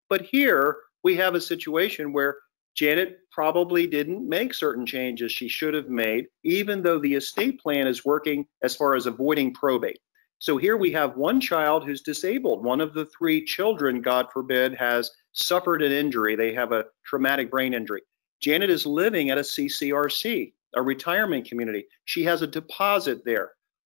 But here we have a situation where Janet probably didn't make certain changes she should have made, even though the estate plan is working as far as avoiding probate. So here we have one child who's disabled. One of the three children, God forbid, has suffered an injury. They have a traumatic brain injury. Janet is living at a CCRC, a retirement community. She has a deposit there.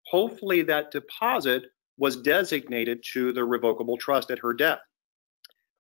Hopefully, that deposit was designated to the revocable trust at her death.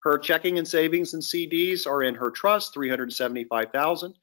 Her checking and savings and CDs are in her trust, 375,000.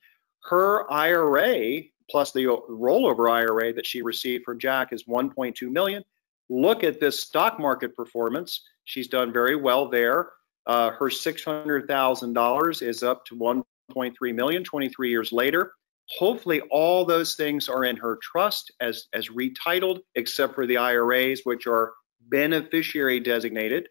Her IRA plus the rollover IRA that she received from Jack is 1.2 million. Look at this stock market performance. She's done very well there. Uh, her $600,000 is up to 1.3 million 23 years later. Hopefully, all those things are in her trust as, as retitled, except for the IRAs, which are beneficiary designated.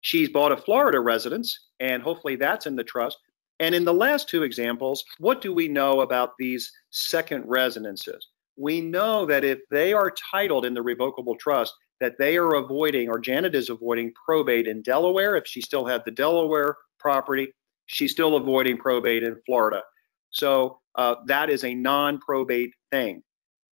She's bought a Florida residence, and hopefully that's in the trust. And in the last two examples, what do we know about these second residences? We know that if they are titled in the revocable trust, that they are avoiding, or Janet is avoiding probate in Delaware. If she still had the Delaware property, she's still avoiding probate in Florida. So uh, that is a non probate thing.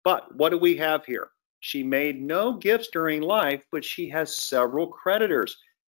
But what do we have here? She made no gifts during life, but she has several creditors.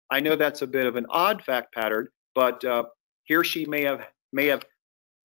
I know that's a bit of an odd fact pattern, but uh, here she may have may have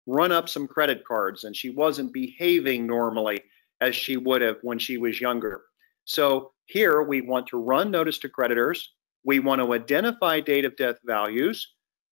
run up some credit cards and she wasn't behaving normally as she would have when she was younger. So here we want to run notice to creditors. We want to identify date of death values.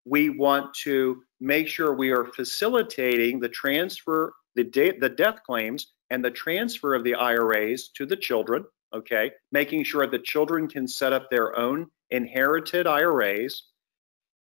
We want to make sure we are facilitating the transfer, the, de- the death claims and the transfer of the IRAs to the children, okay? Making sure the children can set up their own inherited IRAs,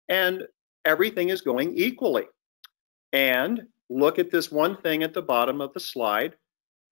and everything is going equally. And look at this one thing at the bottom of the slide.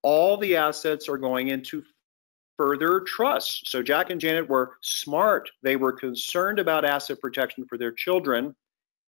All the assets are going into further trusts. So Jack and Janet were smart. They were concerned about asset protection for their children,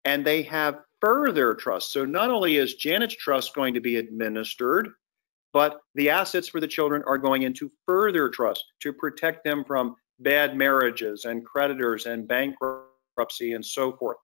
and they have further trusts. So not only is Janet's trust going to be administered, but the assets for the children are going into further trust to protect them from bad marriages and creditors and bankruptcy and so forth.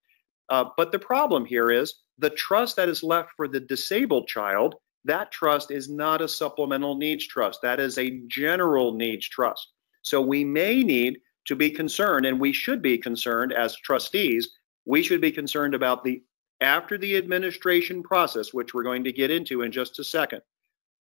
Uh, but the problem here is the trust that is left for the disabled child, that trust is not a supplemental needs trust. That is a general needs trust. So we may need to be concerned, and we should be concerned as trustees, we should be concerned about the after the administration process, which we're going to get into in just a second.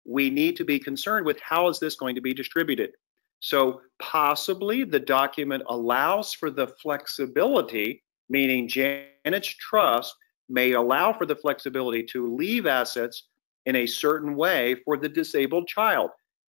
We need to be concerned with how is this going to be distributed. So possibly the document allows for the flexibility, meaning Janet's trust may allow for the flexibility to leave assets in a certain way for the disabled child.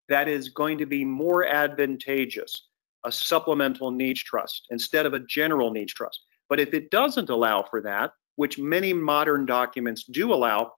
That is going to be more advantageous, a supplemental needs trust instead of a general needs trust. But if it doesn't allow for that, which many modern documents do allow,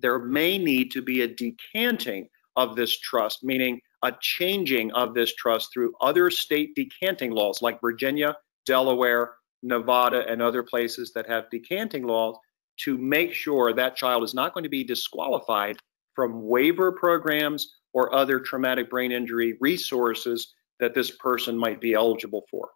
there may need to be a decanting of this trust, meaning a changing of this trust through other state decanting laws like Virginia, Delaware, Nevada, and other places that have decanting laws to make sure that child is not going to be disqualified from waiver programs or other traumatic brain injury resources that this person might be eligible for.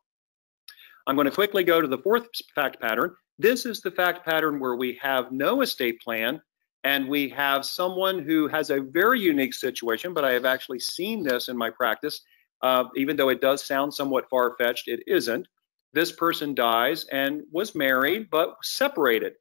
I'm going to quickly go to the fourth fact pattern. This is the fact pattern where we have no estate plan and we have someone who has a very unique situation, but I have actually seen this in my practice. Uh, even though it does sound somewhat far fetched, it isn't. This person dies and was married but separated.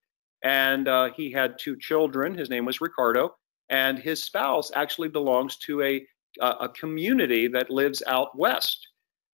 And uh, he had two children. His name was Ricardo. And his spouse actually belongs to a, a community that lives out west.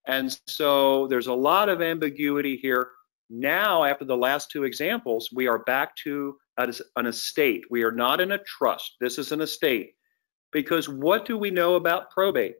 And so there's a lot of ambiguity here. Now, after the last two examples, we are back to an estate. We are not in a trust. This is an estate. Because what do we know about probate?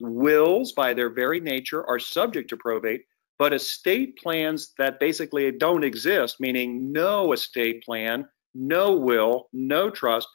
Wills, by their very nature, are subject to probate, but estate plans that basically don't exist, meaning no estate plan, no will, no trust,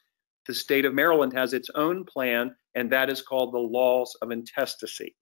the state of Maryland has its own plan, and that is called the laws of intestacy.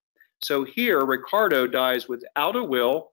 So here, Ricardo dies without a will.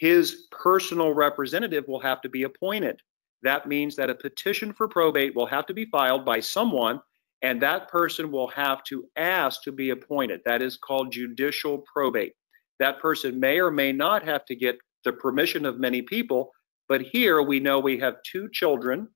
His personal representative will have to be appointed. That means that a petition for probate will have to be filed by someone, and that person will have to ask to be appointed. That is called judicial probate. That person may or may not have to get the permission of many people, but here we know we have two children.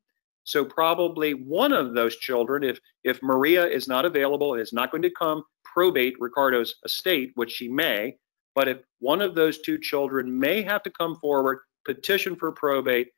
So probably one of those children, if if Maria is not available, is not going to come probate Ricardo's estate, which she may, but if one of those two children may have to come forward, petition for probate,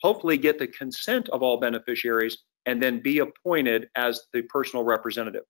hopefully get the consent of all beneficiaries, and then be appointed as the personal representative.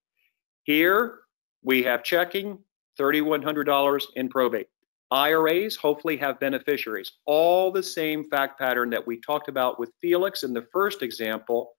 Here we have checking, $3,100 in probate. IRAs hopefully have beneficiaries. All the same fact pattern that we talked about with Felix in the first example.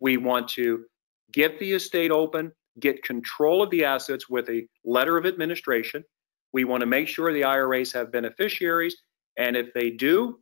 We want to get the estate open, get control of the assets with a letter of administration. We want to make sure the IRAs have beneficiaries. And if they do,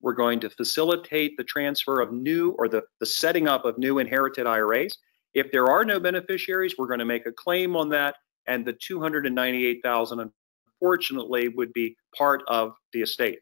we're going to facilitate the transfer of new or the, the setting up of new inherited IRAs. If there are no beneficiaries, we're going to make a claim on that, and the 298,000 unfortunately would be part of the estate.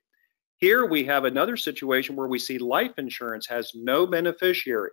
Here we have another situation where we see life insurance has no beneficiary.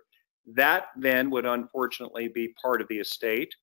That then would unfortunately be part of the estate.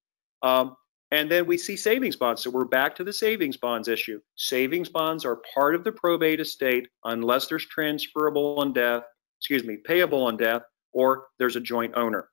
Um, and then we see savings bonds. So we're back to the savings bonds issue. Savings bonds are part of the probate estate unless there's transferable on death, excuse me, payable on death, or there's a joint owner.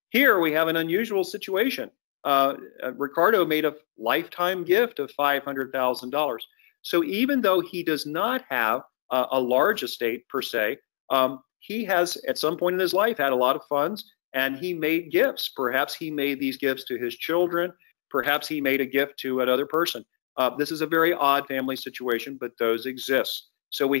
Here we have an unusual situation. Uh, uh Ricardo made a lifetime gift of $500,000. So even though he does not have a, a large estate per se, um, he has at some point in his life had a lot of funds and he made gifts. Perhaps he made these gifts to his children Perhaps he made a gift to another person. Uh, this is a very odd family situation, but those exist. So we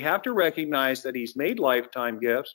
have to recognize that he's made lifetime gifts,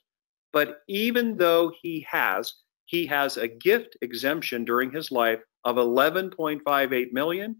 but even though he has, he has a gift exemption during his life of 11.58 million.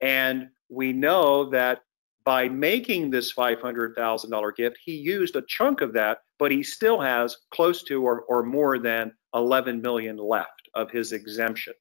And we know that by making this $500,000 gift, he used a chunk of that, but he still has close to or, or more than 11 million left of his exemption.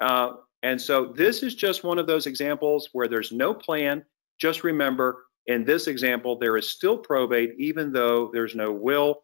Uh, and so this is just one of those examples where there's no plan. Just remember, in this example, there is still probate, even though there's no will,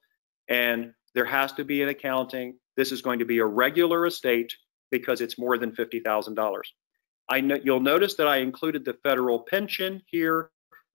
and there has to be an accounting. This is going to be a regular estate because it's more than $50,000. I know, you'll notice that I included the federal pension here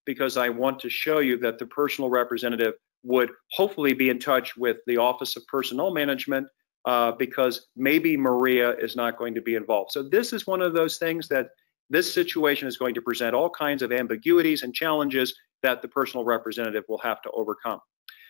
because I want to show you that the personal representative would hopefully be in touch with the Office of Personnel Management uh, because maybe Maria is not going to be involved. So this is one of those things that this situation is going to present all kinds of ambiguities and challenges that the personal representative will have to overcome.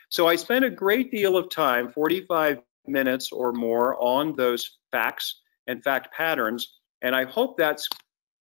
So I spent a great deal of time, 45 minutes or more, on those facts and fact patterns, and I hope that's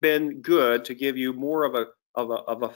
been good to give you more of a of a, of a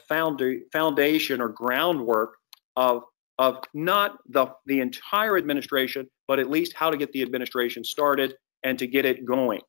foundation or groundwork of of not the, the entire administration, but at least how to get the administration started and to get it going.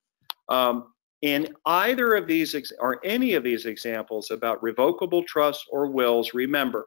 Um, in either of these or any of these examples about revocable trusts or wills, remember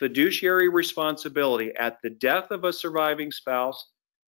fiduciary responsibility at the death of a surviving spouse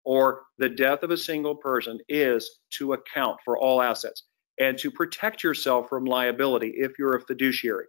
or the death of a single person is to account for all assets and to protect yourself from liability if you're a fiduciary.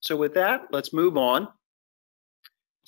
So with that, let's move on.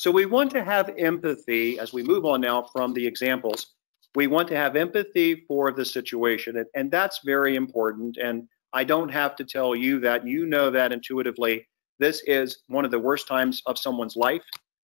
So we want to have empathy as we move on now from the examples. We want to have empathy for the situation, and, and that's very important. And I don't have to tell you that, you know that intuitively, This is one of the worst times of someone's life.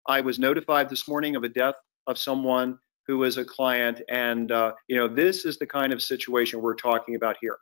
I was notified this morning of a death of someone who was a client, and uh, you know this is the kind of situation we're talking about here.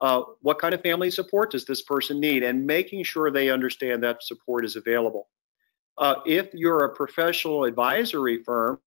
Uh, what kind of family support does this person need, and making sure they understand that support is available. Uh, if you're a professional advisory firm,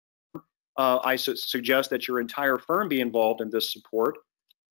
uh, I su suggest that your entire firm be involved in this support.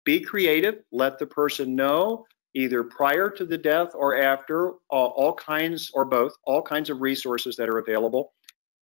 Be creative. Let the person know either prior to the death or after, all, all kinds or both, all kinds of resources that are available.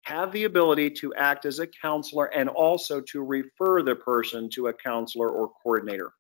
Have the ability to act as a counselor and also to refer the person to a counselor or coordinator.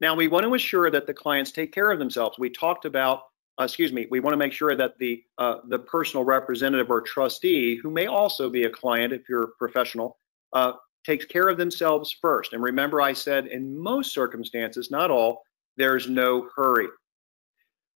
Now, we want to assure that the clients take care of themselves. We talked about uh, excuse me, we want to make sure that the uh, the personal representative or trustee, who may also be a client if you're a professional, uh, takes care of themselves first. And remember, I said in most circumstances, not all, there's no hurry.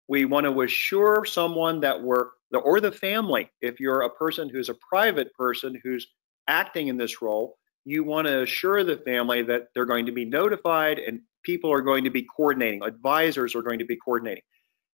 We want to assure someone that we're the or the family, if you're a person who's a private person who's acting in this role, you want to assure the family that they're going to be notified and people are going to be coordinating, advisors are going to be coordinating.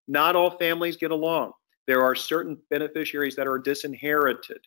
Not all families get along. There are certain beneficiaries that are disinherited.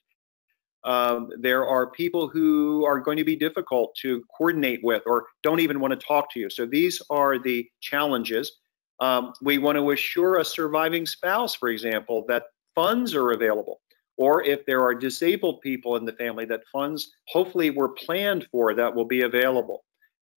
Um, there are people who are going to be difficult to coordinate with or don't even want to talk to you. So these are the challenges. Um, we want to assure a surviving spouse, for example, that funds are available. Or if there are disabled people in the family, that funds hopefully were planned for that will be available.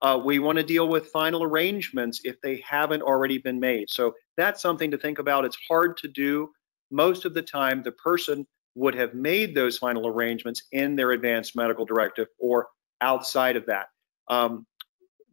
Uh, we want to deal with final arrangements if they haven't already been made. So that's something to think about. It's hard to do. Most of the time, the person would have made those final arrangements in their advanced medical directive or outside of that. Um,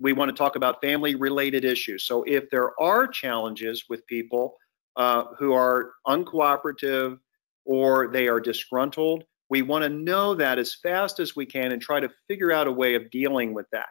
we want to talk about family related issues. So if there are challenges with people uh, who are uncooperative or they are disgruntled, we want to know that as fast as we can and try to figure out a way of dealing with that.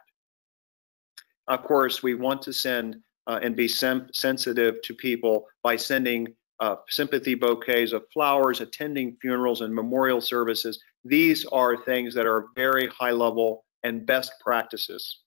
Of course, we want to send uh, and be sensitive to people by sending uh, sympathy bouquets of flowers, attending funerals and memorial services. These are things that are very high level and best practices.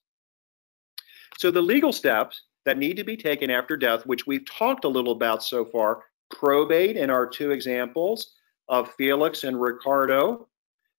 So, the legal steps that need to be taken after death, which we've talked a little about so far, probate in our two examples of Felix and Ricardo,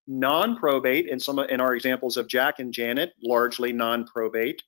non-probate in some in our examples of Jack and Janet, largely non-probate,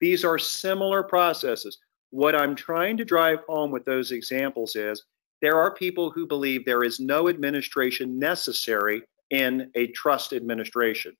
these are similar processes. What I'm trying to drive home with those examples is there are people who believe there is no administration necessary in a trust administration,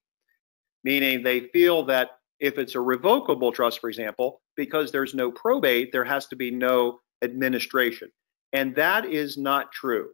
meaning they feel that if it's a revocable trust, for example, because there's no probate, there has to be no administration. And that is not true.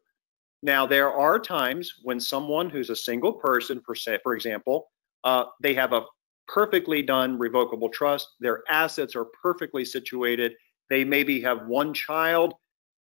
Now, there are times when someone who's a single person, for, for example, uh, they have a perfectly done revocable trust. Their assets are perfectly situated. They maybe have one child.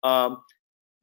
Um,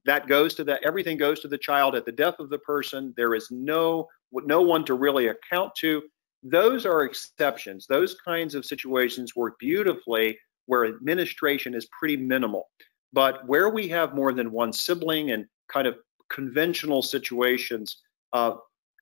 that goes to that. everything goes to the child at the death of the person. There is no no one to really account to. Those are exceptions. Those kinds of situations work beautifully where administration is pretty minimal. But where we have more than one sibling and kind of conventional situations, uh,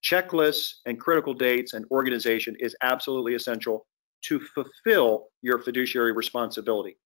checklists and critical dates and organization is absolutely essential to fulfill your fiduciary responsibility.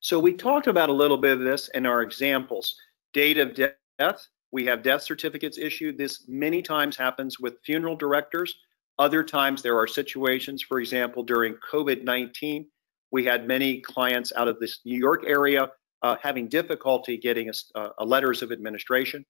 So we talked about a little bit of this in our examples. Date of death, we have death certificates issued. This many times happens with funeral directors. Other times there are situations, for example, during COVID-19, we had many clients out of this New York area uh, having difficulty getting a, a letters of administration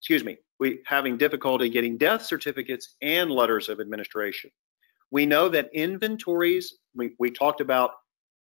excuse me, we having difficulty getting death certificates and letters of administration. We know that inventories, we, we talked about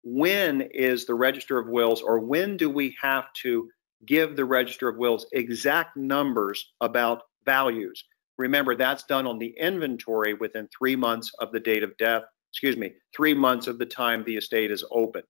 when is the register of wills or when do we have to give the register of wills exact numbers about values. Remember, that's done on the inventory within three months of the date of death, excuse me, three months of the time the estate is opened.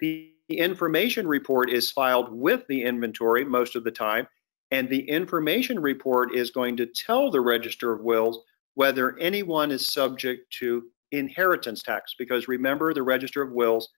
The information report is filed with the inventory most of the time, and the information report is going to tell the Register of Wills whether anyone is subject to inheritance tax, because remember, the Register of Wills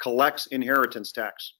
collects inheritance tax.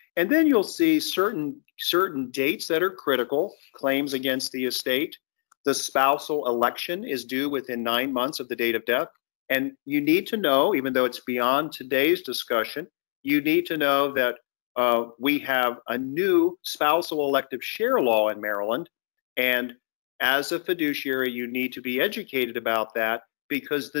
And then you'll see certain, certain dates that are critical, claims against the estate. The spousal election is due within nine months of the date of death. And you need to know, even though it's beyond today's discussion, you need to know that uh, we have a new spousal elective share law in Maryland. And as a fiduciary, you need to be educated about that because the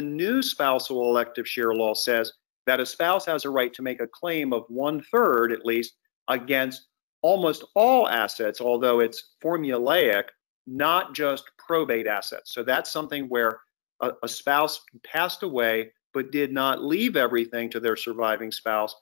new spousal elective share law says that a spouse has a right to make a claim of one third, at least, against almost all assets, although it's formulaic, not just probate assets. So that's something where a, a spouse passed away but did not leave everything to their surviving spouse.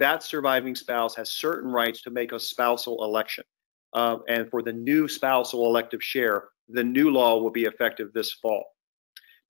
That surviving spouse has certain rights to make a spousal election. Uh, and for the new spousal elective share, the new law will be effective this fall.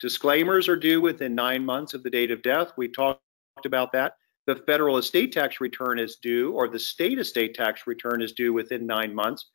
Disclaimers are due within nine months of the date of death. We talked about that. The federal estate tax return is due, or the state estate tax return is due within nine months.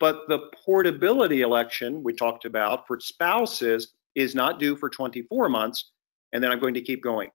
But the portability election we talked about for spouses is not due for 24 months. And then I'm going to keep going.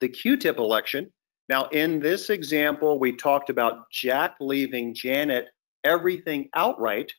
The Q-tip election. Now, in this example, we talked about Jack leaving Janet everything outright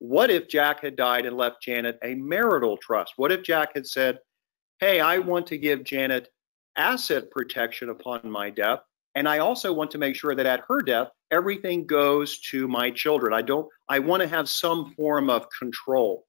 what if Jack had died and left Janet a marital trust? What if Jack had said, Hey, I want to give Janet asset protection upon my death. And I also want to make sure that at her death, everything goes to my children. I don't, I want to have some form of control.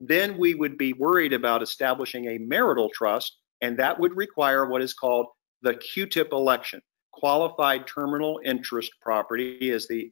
Then we would be worried about establishing a marital trust, and that would require what is called the Q-tip election. Qualified terminal interest property is the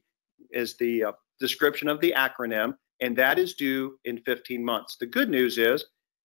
is the uh, description of the acronym, and that is due in 15 months. The good news is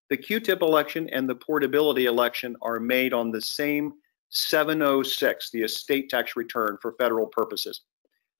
the Q-tip election and the portability election are made on the same 706, the estate tax return for federal purposes.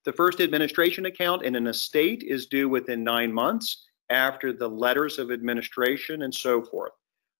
The first administration account in an estate is due within nine months after the letters of administration and so forth.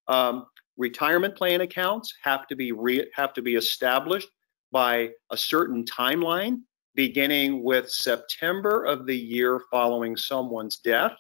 Um, retirement plan accounts have to be re- have to be established by a certain timeline beginning with September of the year following someone's death,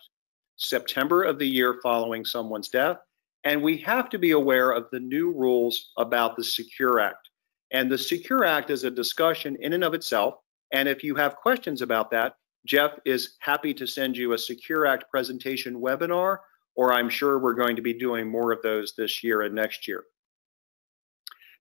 September of the year following someone's death, and we have to be aware of the new rules about the Secure Act. And the Secure Act is a discussion in and of itself. And if you have questions about that, Jeff is happy to send you a Secure Act presentation webinar, or I'm sure we're going to be doing more of those this year and next year.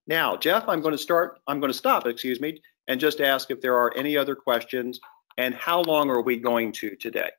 Now, Jeff, I'm going to start, I'm going to stop, excuse me, and just ask if there are any other questions and how long are we going to today?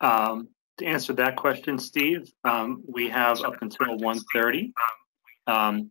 Um, to answer that question, Steve, um, we have up until 1.30. Um,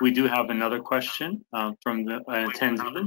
we do have another question uh, from the uh, attendee,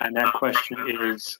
and that question is,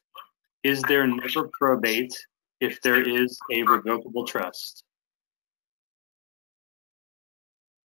is there never probate if there is a revocable trust?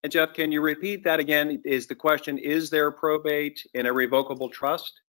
And Jeff, can you repeat that again? Is the question, is there probate in a revocable trust?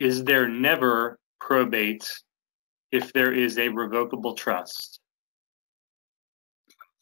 Is there never probate if there is a revocable trust?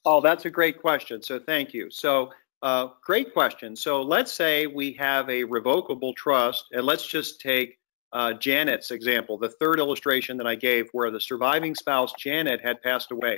Oh, that's a great question. So thank you. So uh, great question. So let's say we have a revocable trust, and let's just take uh, Janet's example, the third illustration that I gave, where the surviving spouse, Janet, had passed away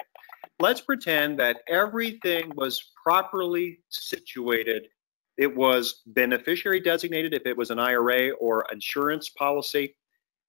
let's pretend that everything was properly situated. It was beneficiary designated if it was an IRA or insurance policy,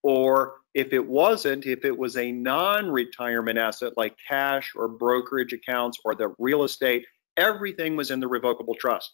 or if it wasn't, if it was a non retirement asset like cash or brokerage accounts or the real estate, everything was in the revocable trust.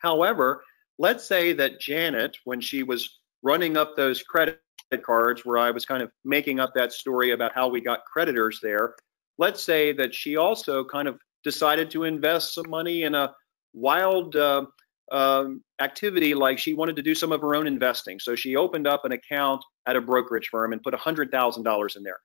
However, let's say that Janet, when she was running up those credit cards, where I was kind of making up that story about how we got creditors there, let's say that she also kind of decided to invest some money in a wild uh, um, activity like she wanted to do some of her own investing. So she opened up an account at a brokerage firm and put $100,000 in there.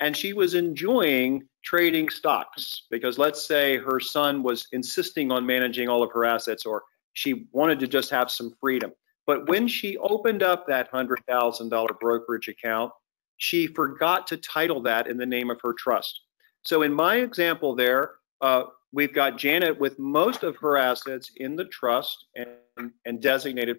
And she was enjoying trading stocks because let's say her son was insisting on managing all of her assets or she wanted to just have some freedom. But when she opened up that $100,000 brokerage account, she forgot to title that in the name of her trust. So in my example there, uh, we've got Janet with most of her assets in the trust and, and designated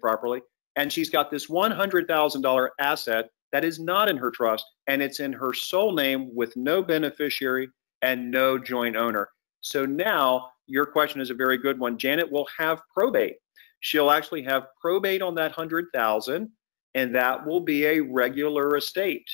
properly. And she's got this $100,000 asset that is not in her trust and it's in her sole name with no beneficiary and no joint owner. So now your question is a very good one. Janet will have probate. She'll actually have probate on that 100,000 and that will be a regular estate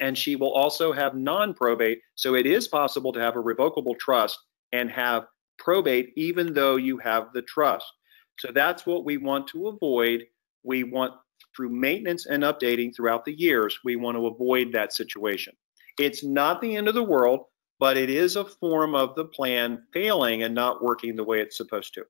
and she will also have non-probate. So it is possible to have a revocable trust and have probate even though you have the trust. So that's what we want to avoid. We want through maintenance and updating throughout the years, we want to avoid that situation. It's not the end of the world, but it is a form of the plan failing and not working the way it's supposed to.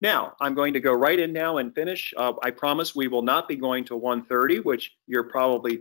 Now, I'm going to go right in now and finish. Uh, I promise we will not be going to 1:30, which you're probably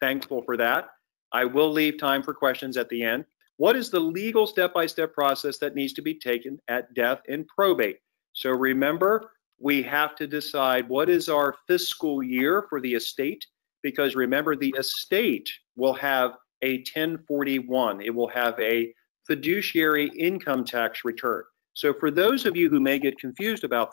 thankful for that. I will leave time for questions at the end. What is the legal step-by-step process that needs to be taken at death in probate? So remember, we have to decide what is our fiscal year for the estate, because remember, the estate will have a 1041. It will have a fiduciary income tax return. So for those of you who may get confused about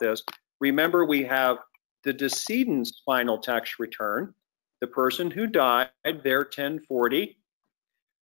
this, remember we have the decedent's final tax return, the person who died, their 1040.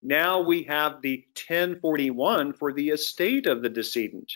Now we have the 1041 for the estate of the decedent.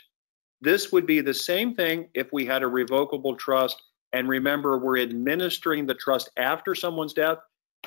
This would be the same thing if we had a revocable trust. And remember, we're administering the trust after someone's death.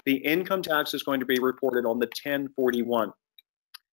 The income tax is going to be reported on the 1041.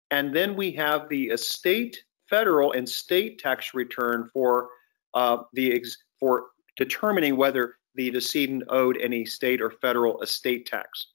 And then we have the estate federal and state tax return for uh, the for determining whether the decedent owed any state or federal estate tax.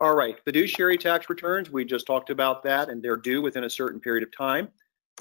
All right, fiduciary tax returns, we just talked about that, and they're due within a certain period of time.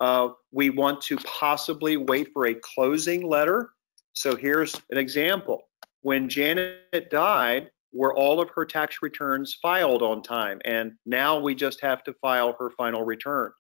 Uh, we want to possibly wait for a closing letter. So here's an example. When Janet died, were all of her tax returns filed on time? And now we just have to file her final return.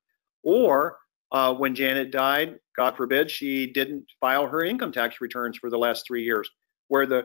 Or uh, when Janet died, God forbid, she didn't file her income tax returns for the last three years, where the,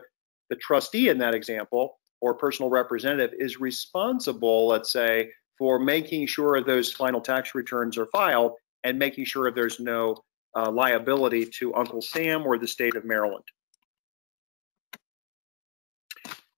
the trustee in that example or personal representative is responsible, let's say, for making sure those final tax returns are filed and making sure there's no uh, liability to Uncle Sam or the state of Maryland.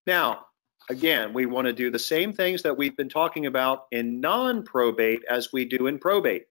Now, again, we want to do the same things that we've been talking about in non-probate as we do in probate.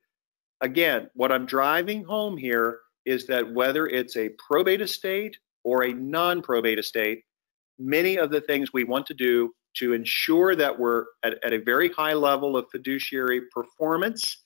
Again, what I'm driving home here is that whether it's a probate estate or a non-probate estate, many of the things we want to do to ensure that we're at, at, a very high level of fiduciary performance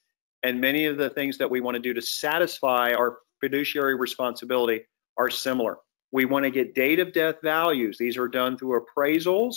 and many of the things that we want to do to satisfy our fiduciary responsibility are similar. We want to get date of death values. These are done through appraisals,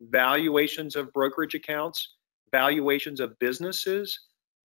valuations of brokerage accounts, valuations of businesses,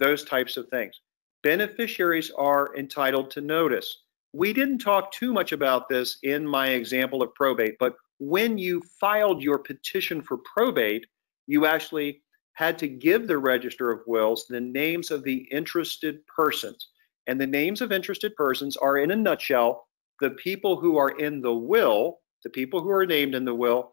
those types of things. Beneficiaries are entitled to notice. We didn't talk too much about this in my example of probate, but when you filed your petition for probate, you actually had to give the Register of Wills the names of the interested persons. And the names of interested persons are, in a nutshell, the people who are in the will, the people who are named in the will,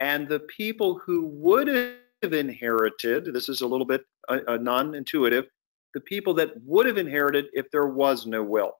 and the people who would have inherited, this is a little bit uh, uh, non-intuitive, the people that would have inherited if there was no will.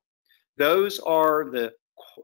Those are the,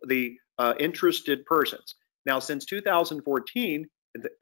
the uh, interested persons. Now, since 2014,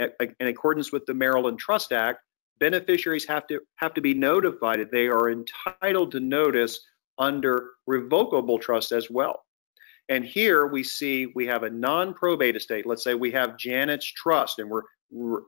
in accordance with the Maryland Trust Act, beneficiaries have to have to be notified. They are entitled to notice under revocable trust as well. And here we see we have a non-probate estate. Let's say we have Janet's trust and we're,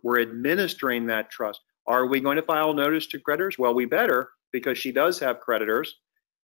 we're administering that trust. Are we going to file notice to creditors? Well, we better because she does have creditors.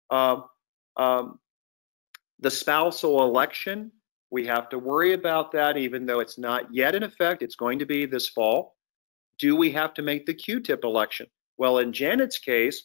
Um, um, the spousal election, we have to worry about that even though it's not yet in effect. It's going to be this fall. Do we have to make the Q-tip election? Well, in Janet's case,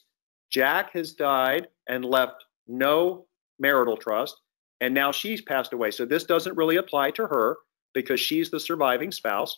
Jack has died and left no marital trust and now she's passed away. So this doesn't really apply to her because she's the surviving spouse.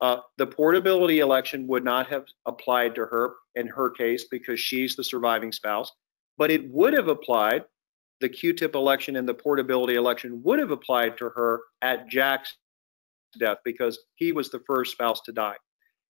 Uh, the portability election would not have applied to her in her case because she's the surviving spouse, but it would have applied. The Q-tip election and the portability election would have applied to her at Jack's death because he was the first spouse to die.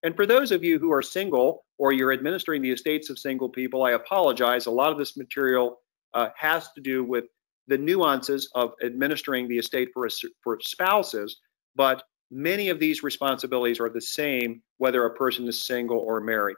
And for those of you who are single or you're administering the estates of single people, I apologize. A lot of this material uh, has to do with the nuances of administering the estate for, for spouses, but many of these responsibilities are the same whether a person is single or married.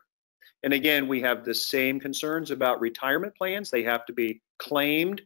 And again, we have the same concerns about retirement plans. They have to be claimed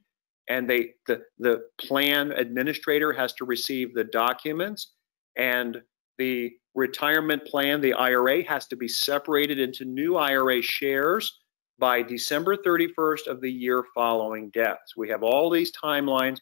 and they the, the plan administrator has to receive the documents and the retirement plan, the IRA, has to be separated into new IRA shares by December 31st of the year following deaths. We have all these timelines,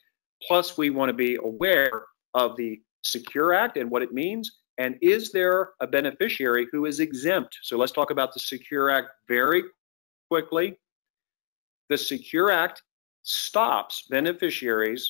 plus we want to be aware of the Secure Act and what it means? And is there a beneficiary who is exempt? So let's talk about the Secure Act very quickly. The Secure Act stops beneficiaries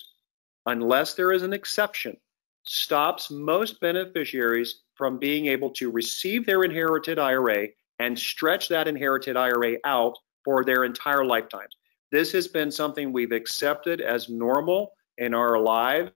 unless there is an exception, stops most beneficiaries from being able to receive their inherited IRA and stretch that inherited IRA out for their entire lifetimes. This has been something we've accepted as normal in our lives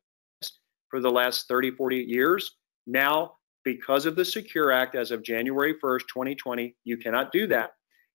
for the last 30, 40 years. Now, because of the Secure Act as of January 1st, 2020, you cannot do that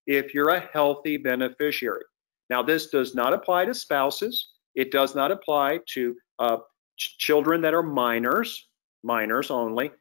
if you're a healthy beneficiary. Now, this does not apply to spouses. It does not apply to uh, ch children that are minors, minors only,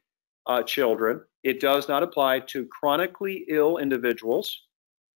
uh, children. It does not apply to chronically ill individuals,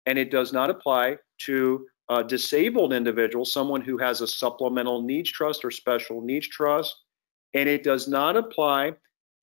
and it does not apply to uh, disabled individuals, someone who has a supplemental needs trust or special needs trust, and it does not apply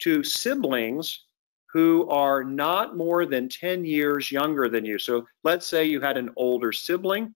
to siblings who are not more than 10 years younger than you. So let's say you had an older sibling,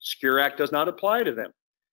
Secure Act does not apply to them.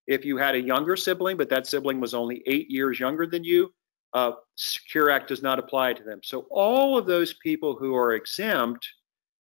If you had a younger sibling, but that sibling was only eight years younger than you, uh, Secure Act does not apply to them. So all of those people who are exempt,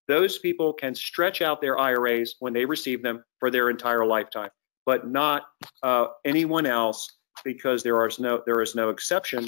those people can stretch out their IRAs when they receive them for their entire lifetime, but not uh, anyone else because there is no there is no exception.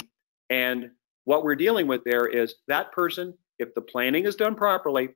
And what we're dealing with there is that person, if the planning is done properly,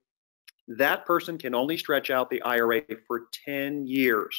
that person can only stretch out the IRA for 10 years.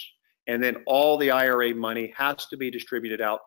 And then all the IRA money has to be distributed out.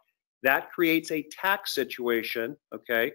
That creates a tax situation, okay?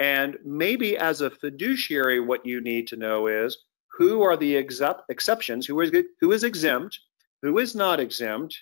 And maybe as a fiduciary, what you need to know is who are the exceptions, who is, who is exempt, who is not exempt,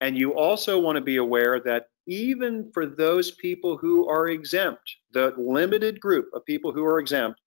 and you also want to be aware that even for those people who are exempt, the limited group of people who are exempt,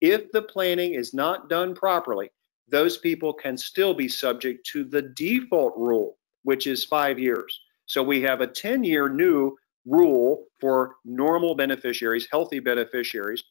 if the planning is not done properly, those people can still be subject to the default rule, which is five years. So we have a 10 year new rule for normal beneficiaries, healthy beneficiaries.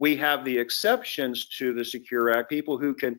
We have the exceptions to the Secure Act, people who can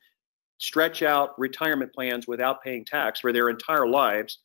stretch out retirement plans without paying tax for their entire lives.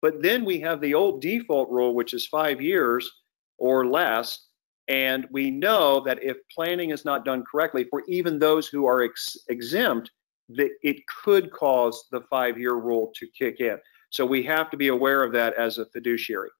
But then we have the old default rule, which is five years or less. And we know that if planning is not done correctly for even those who are ex exempt, that it could cause the five year rule to kick in. So we have to be aware of that as a fiduciary.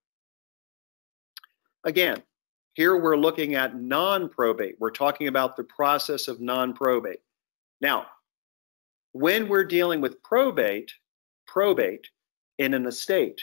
Again, here we're looking at non probate. We're talking about the process of non probate. Now, when we're dealing with probate, probate, in an estate.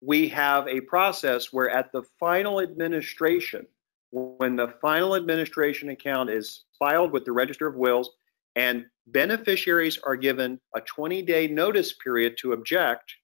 We have a process where at the final administration, when the final administration account is filed with the Register of Wills and beneficiaries are given a 20 day notice period to object,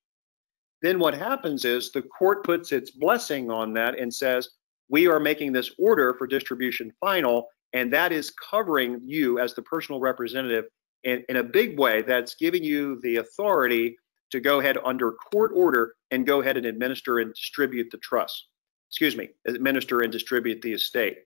then what happens is the court puts its blessing on that and says, we are making this order for distribution final, and that is covering you as the personal representative in, in a big way. That's giving you the authority to go ahead under court order and go ahead and administer and distribute the trust. Excuse me, administer and distribute the estate.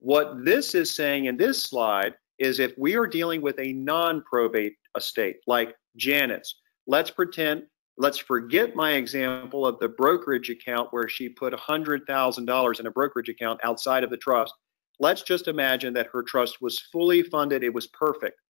What this is saying in this slide is if we are dealing with a non-probate estate like Janet's, let's pretend, let's forget my example of the brokerage account where she put $100,000 in a brokerage account outside of the trust. Let's just imagine that her trust was fully funded, it was perfect.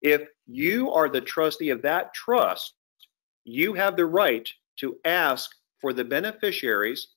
If you are the trustee of that trust, you have the right to ask for the beneficiaries.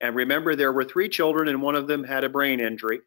And remember, there were three children, and one of them had a brain injury.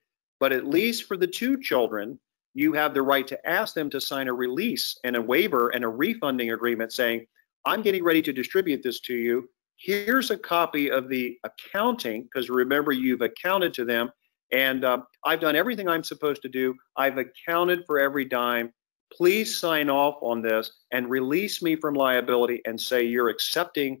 But at least for the two children, you have the right to ask them to sign a release and a waiver and a refunding agreement saying, I'm getting ready to distribute this to you. Here's a copy of the accounting, because remember, you've accounted to them. And uh, I've done everything I'm supposed to do. I've accounted for every dime please sign off on this and release me from liability and say you're accepting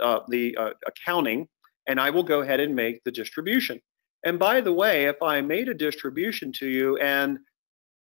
uh, the uh, accounting and I will go ahead and make the distribution. And by the way, if I made a distribution to you and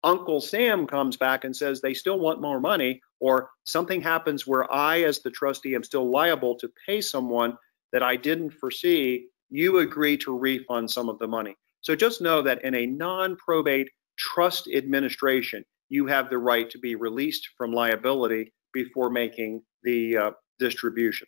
Uncle Sam comes back and says they still want more money, or something happens where I, as the trustee, am still liable to pay someone that I didn't foresee, you agree to refund some of the money. So just know that in a non probate trust administration, you have the right to be released from liability before making the uh, distribution.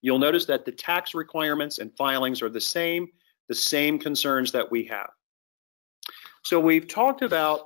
You'll notice that the tax requirements and filings are the same, the same concerns that we have. So we've talked about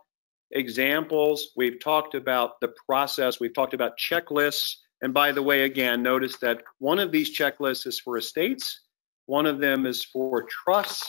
examples, we've talked about the process, we've talked about checklists. And by the way, again, notice that one of these checklists is for estates, one of them is for trusts,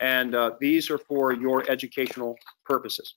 and uh, these are for your educational purposes.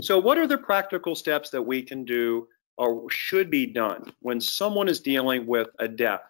So what are the practical steps that we can do or should be done when someone is dealing with a death?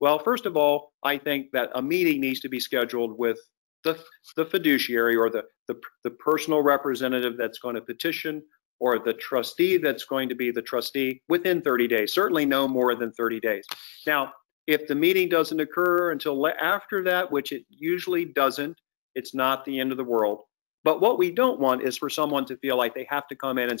Well, first of all, I think that a meeting needs to be scheduled with the, the fiduciary or the, the, the personal representative that's going to petition or the trustee that's going to be the trustee within 30 days, certainly no more than 30 days. Now, if the meeting doesn't occur until after that, which it usually doesn't, it's not the end of the world. But what we don't want is for someone to feel like they have to come in and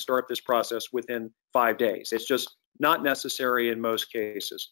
start this process within five days. It's just not necessary in most cases.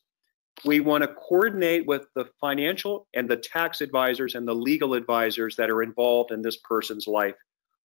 We want to coordinate with the financial and the tax advisors and the legal advisors that are involved in this person's life.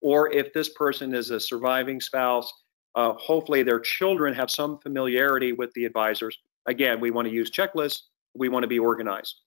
Or if this person is a surviving spouse, uh, hopefully their children have some familiarity with the advisors. Again, we want to use checklists. We want to be organized.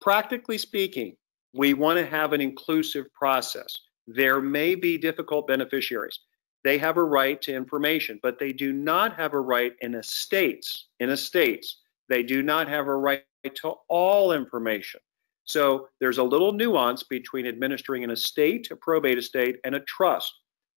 Practically speaking, we want to have an inclusive process. There may be difficult beneficiaries. They have a right to information, but they do not have a right in estates. In estates, they do not have a right to all information. So there's a little nuance between administering an estate, a probate estate, and a trust.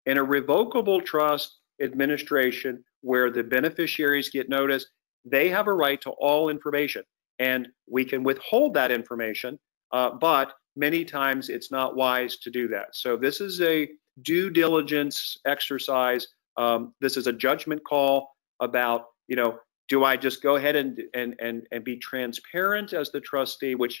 In a revocable trust administration where the beneficiaries get notice, they have a right to all information. And we can withhold that information, uh, but many times it's not wise to do that. So this is a due diligence exercise. Um, this is a judgment call about, you know, do I just go ahead and, and, and, and be transparent as the trustee, which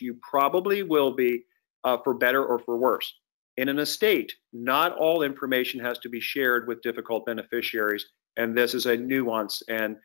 you probably will be uh, for better or for worse. In an estate, not all information has to be shared with difficult beneficiaries, and this is a nuance. And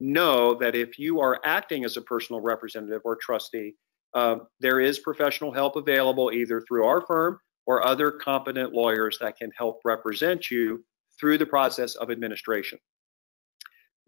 know that if you are acting as a personal representative or trustee, uh, there is professional help available either through our firm or other competent lawyers that can help represent you through the process of administration.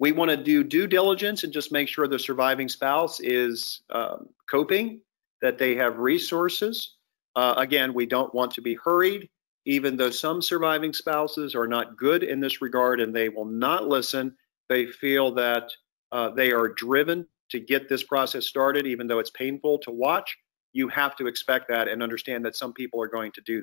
We want to do due diligence and just make sure the surviving spouse is um, coping, that they have resources. Uh, again, we don't want to be hurried, even though some surviving spouses are not good in this regard and they will not listen. They feel that uh, they are driven to get this process started, even though it's painful to watch. You have to expect that and understand that some people are going to do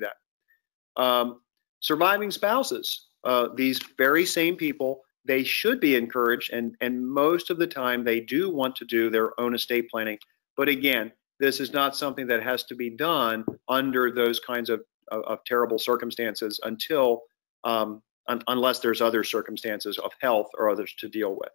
that. Um, surviving spouses, uh, these very same people they should be encouraged, and, and most of the time they do want to do their own estate planning. But again, this is not something that has to be done under those kinds of, of, of terrible circumstances until, um, un, unless there's other circumstances of health or others to deal with.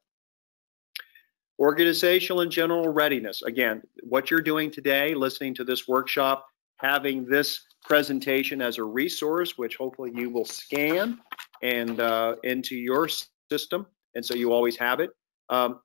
Organizational and general readiness. Again, what you're doing today, listening to this workshop, having this presentation as a resource, which hopefully you will scan and uh, into your system, and so you always have it. Um,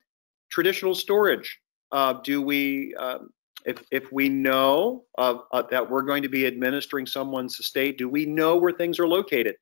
traditional storage. Uh, do we, um, if, if we know uh, that we're going to be administering someone's estate, do we know where things are located?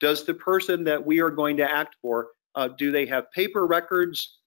Does the person that we are going to act for, uh, do they have paper records?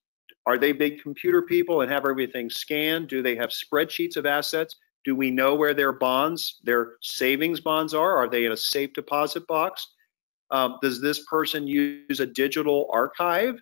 Are they big computer people and have everything scanned? Do they have spreadsheets of assets? Do we know where their bonds, their savings bonds are? Are they in a safe deposit box? Um, does this person use a digital archive?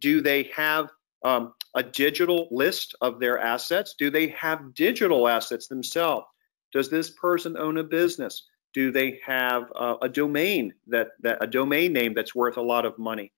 Do they have um, a digital list of their assets? Do they have digital assets themselves? Does this person own a business? Do they have uh, a domain that, that a domain name that's worth a lot of money?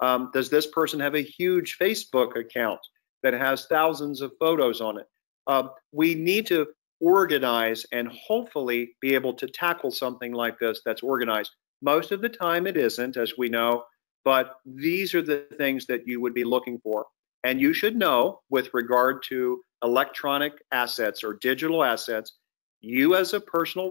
Um, does this person have a huge Facebook account that has thousands of photos on it? Uh, we need to organize and hopefully be able to tackle something like this that's organized. Most of the time it isn't, as we know, but these are the things that you would be looking for. And you should know with regard to electronic assets or digital assets, you as a personal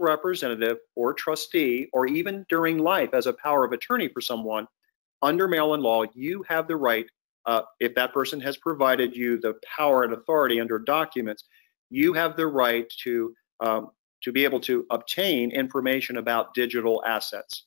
representative or trustee, or even during life as a power of attorney for someone, under Maryland law, you have the right, uh, if that person has provided you the power and authority under documents, you have the right to, um, to be able to obtain information about digital assets.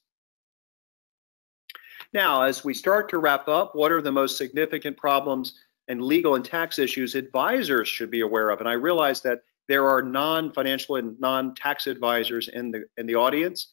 Now, as we start to wrap up, what are the most significant problems and legal and tax issues advisors should be aware of. And I realize that there are non-financial and non-tax advisors in the in the audience,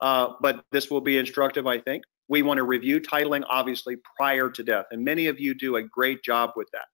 uh, but this will be instructive, I think. We want to review titling obviously prior to death, and many of you do a great job with that.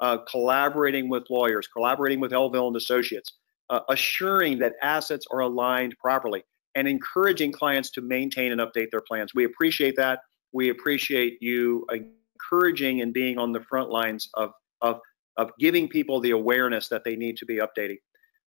Uh, collaborating with lawyers, collaborating with Elville and Associates, uh, assuring that assets are aligned properly, and encouraging clients to maintain and update their plans. We appreciate that. We appreciate you encouraging and being on the front lines of, of, of giving people the awareness that they need to be updating.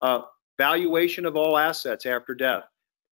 Uh, valuation of all assets after death.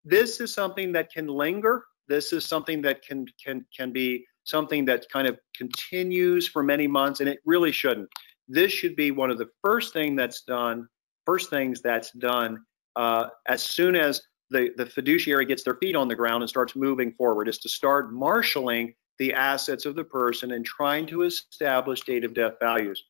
This is something that can linger. This is something that can can can be something that kind of continues for many months, and it really shouldn't. This should be one of the first thing that's done, first things that's done uh, as soon as the, the fiduciary gets their feet on the ground and starts moving forward, is to start marshaling the assets of the person and trying to establish date of death values.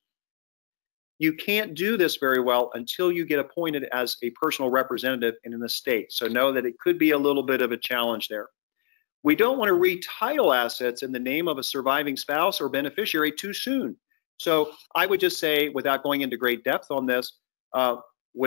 You can't do this very well until you get appointed as a personal representative in an estate. So know that it could be a little bit of a challenge there. We don't want to retitle assets in the name of a surviving spouse or beneficiary too soon. So I would just say, without going into great depth on this, uh,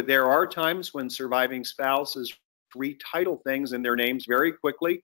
there are times when surviving spouses retitle things in their names very quickly.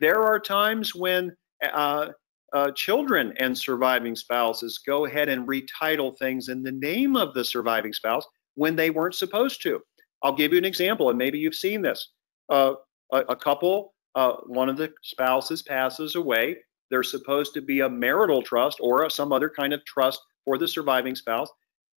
There are times when uh, uh, children and surviving spouses go ahead and retitle things in the name of the surviving spouse when they weren't supposed to. I'll give you an example, and maybe you've seen this. Uh, a, a, couple, uh, one of the spouses passes away. There's supposed to be a marital trust or some other kind of trust for the surviving spouse.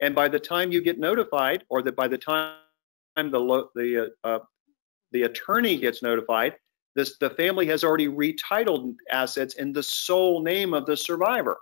And by the time you get notified, or that by the time the the uh, the attorney gets notified, this, the family has already retitled assets in the sole name of the survivor,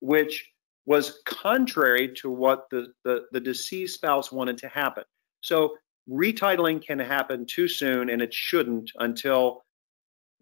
which was contrary to what the, the, the deceased spouse wanted to happen. So retitling can happen too soon and it shouldn't until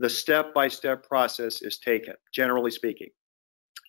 the step-by-step process is taken, generally speaking.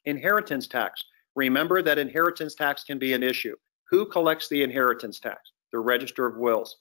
Inheritance tax. Remember that inheritance tax can be an issue. Who collects the inheritance tax? The Register of Wills.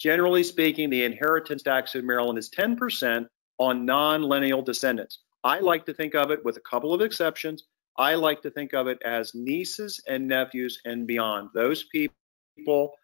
Generally speaking, the inheritance tax in Maryland is 10% on non-lineal descendants. I like to think of it with a couple of exceptions. I like to think of it as nieces and nephews and beyond. Those people,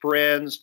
friends,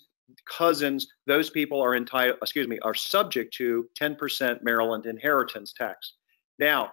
cousins, those people are entitled, excuse me, are subject to 10% Maryland inheritance tax. Now,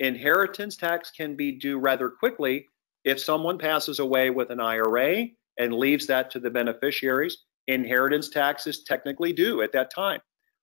inheritance tax can be due rather quickly if someone passes away with an IRA and leaves that to the beneficiaries inheritance tax is technically due at that time.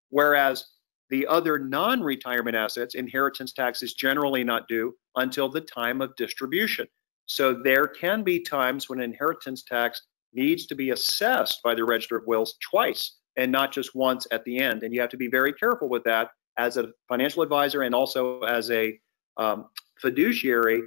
Whereas the other non retirement assets, inheritance tax is generally not due until the time of distribution. So there can be times when inheritance tax needs to be assessed by the Register of Wills twice and not just once at the end. And you have to be very careful with that as a financial advisor and also as a um, fiduciary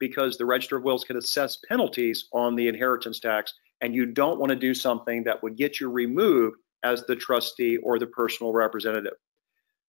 because the Register of Wills can assess penalties on the inheritance tax and you don't want to do something that would get you removed as the trustee or the personal representative.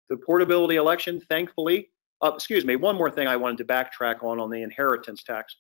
The portability election, thankfully, uh, excuse me, one more thing I wanted to backtrack on on the inheritance tax.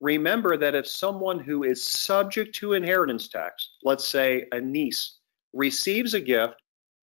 Remember that if someone who is subject to inheritance tax, let's say a niece, receives a gift,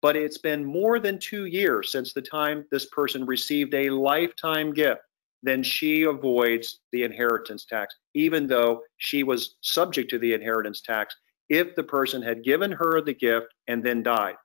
but it's been more than two years since the time this person received a lifetime gift, then she avoids the inheritance tax, even though she was subject to the inheritance tax if the person had given her the gift and then died.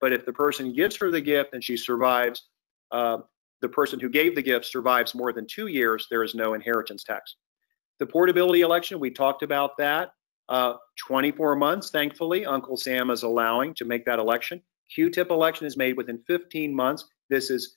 But if the person gives her the gift and she survives, uh, the person who gave the gift survives more than two years, there is no inheritance tax. The portability election, we talked about that. Uh, 24 months, thankfully, Uncle Sam is allowing to make that election. Q-tip election is made within 15 months. This is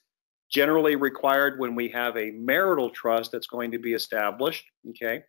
generally required when we have a marital trust that's going to be established, okay?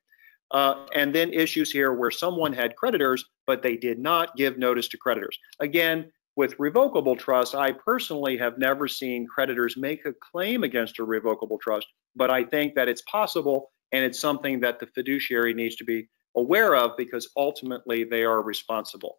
Uh, and then issues here where someone had creditors, but they did not give notice to creditors. Again, with revocable trust, I personally have never seen creditors make a claim against a revocable trust, but I think that it's possible and it's something that the fiduciary needs to be aware of because ultimately they are responsible.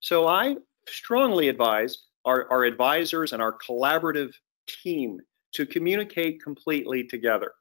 So I strongly advise our, our advisors and our collaborative team to communicate completely together,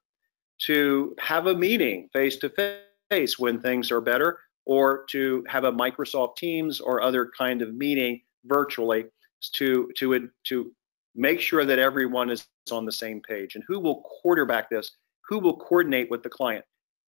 to have a meeting face to face when things are better, or to have a Microsoft Teams or other kind of meeting virtually to to to make sure that everyone is on the same page. And who will quarterback this? who will coordinate with the client.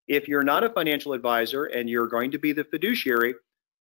If you're not a financial advisor and you're going to be the fiduciary,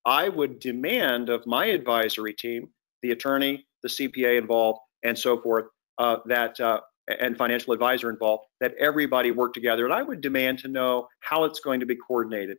I would demand of my advisory team, the attorney, the CPA involved, and so forth, uh, that uh, and financial advisor involved, that everybody work together. And I would demand to know how it's going to be coordinated,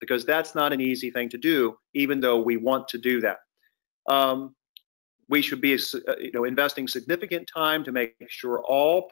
because that's not an easy thing to do, even though we want to do that. Um, we should be, uh, you know, investing significant time to make sure all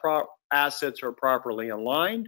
assets are properly aligned.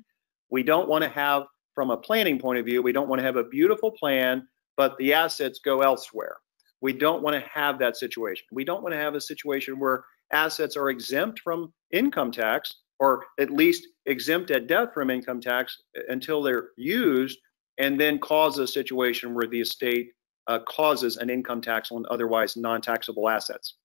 We don't want to have, from a planning point of view, we don't want to have a beautiful plan, but the assets go elsewhere. We don't want to have that situation. We don't want to have a situation where assets are exempt from income tax or at least exempt at death from income tax uh, until they're used and then cause a situation where the estate uh, causes an income tax on otherwise non-taxable assets.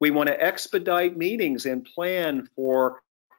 We want to expedite meetings and plan for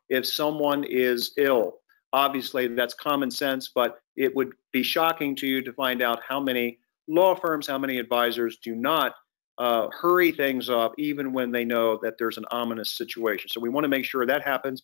if someone is ill. Obviously, that's common sense, but it would be shocking to you to find out how many law firms, how many advisors do not uh, hurry things up even when they know that there's an ominous situation. So we want to make sure that happens.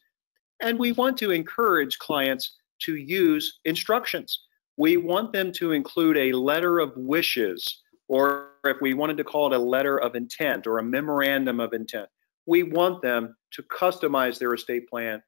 And we want to encourage clients to use instructions. We want them to include a letter of wishes, or if we wanted to call it a letter of intent or a memorandum of intent. We want them to customize their estate plan,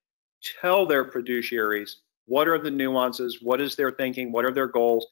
tell their fiduciaries what are the nuances, what is their thinking, what are their goals,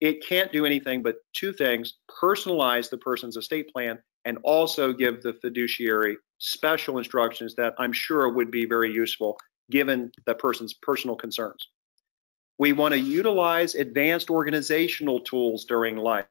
it can't do anything but two things personalize the person's estate plan and also give the fiduciary special instructions that I'm sure would be very useful given the person's personal concerns. We want to utilize advanced organizational tools during life.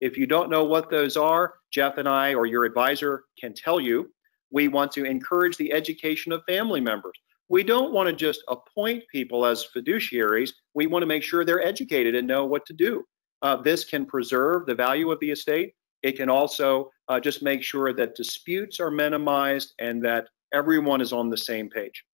If you don't know what those are, Jeff and I or your advisor can tell you. We want to encourage the education of family members we don't want to just appoint people as fiduciaries. We want to make sure they're educated and know what to do. Uh, this can preserve the value of the estate. It can also uh, just make sure that disputes are minimized and that everyone is on the same page.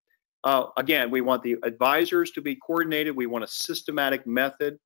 Uh, again, we want the advisors to be coordinated. We want a systematic method.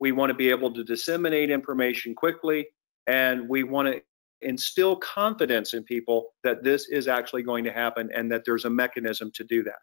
We want to be able to disseminate information quickly. And we want to instill confidence in people that this is actually going to happen and that there's a mechanism to do that.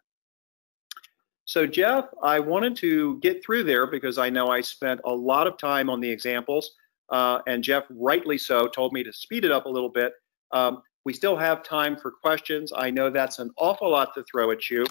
So Jeff, I wanted to get through there because I know I spent a lot of time on the examples, uh, and Jeff, rightly so, told me to speed it up a little bit. Um, we still have time for questions. I know that's an awful lot to throw at you.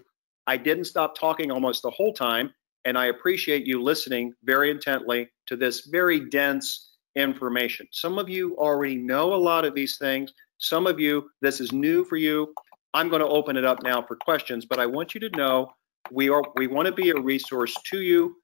I didn't stop talking almost the whole time, and I appreciate you listening very intently to this very dense information. Some of you already know a lot of these things. Some of you, this is new for you. I'm going to open it up now for questions, but I want you to know we are we want to be a resource to you.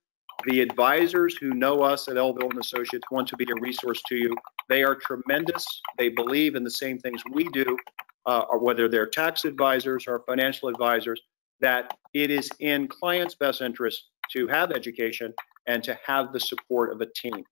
The advisors who know us at Elville and Associates want to be a resource to you. They are tremendous. They believe in the same things we do, uh, or whether they're tax advisors or financial advisors, that it is in clients' best interest to have education and to have the support of a team.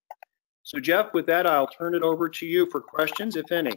So Jeff, with that, I'll turn it over to you for questions, if any.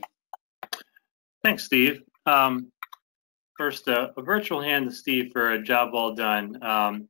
Thanks, Steve. Um, first, uh, a virtual hand to Steve for a job well done. Um,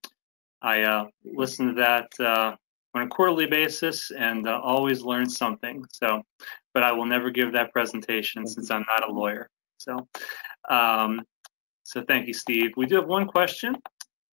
I uh, listen to that uh, on a quarterly basis and uh, always learn something. So, but I will never give that presentation since I'm not a lawyer. So, um, so thank you, Steve. We do have one question,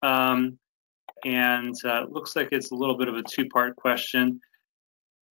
um, and uh, looks like it's a little bit of a two-part question.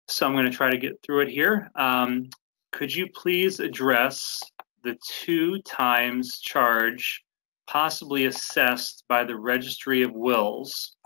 So I'm going to try to get through it here. Um, could you please address the two times charge possibly assessed by the Registry of Wills?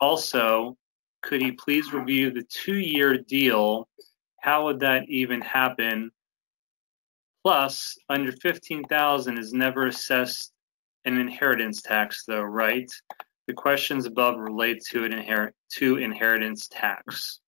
Also, could he please review the two-year deal? How would that even happen? Plus, under 15,000 is never assessed an inheritance tax though, right? The questions above relate to an inherit to inheritance tax.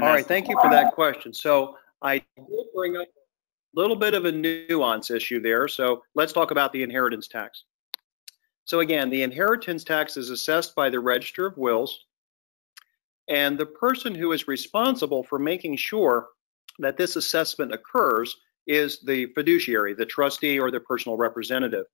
All right, thank you for that question. So I did bring up a little bit of a nuance issue there. So let's talk about the inheritance tax. So again, the inheritance tax is assessed by the Register of Wills, and the person who is responsible for making sure that this assessment occurs is the fiduciary, the trustee, or the personal representative.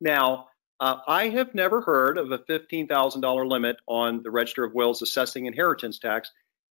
Now, uh, I have never heard of a $15,000 limit on the Register of Wills assessing inheritance tax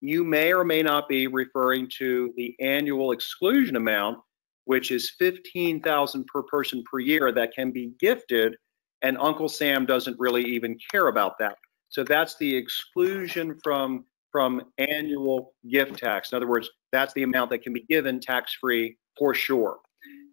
you may or may not be referring to the annual exclusion amount which is 15,000 per person per year that can be gifted, and Uncle Sam doesn't really even care about that. So that's the exclusion from from annual gift tax. In other words, that's the amount that can be given tax-free for sure.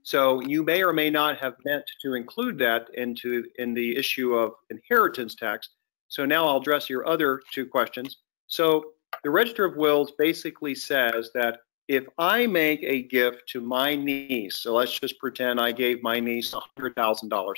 So you may or may not have meant to include that into in the issue of inheritance tax. So now I'll address your other two questions. So the Register of Wills basically says that if I make a gift to my niece, so let's just pretend I gave my niece $100,000.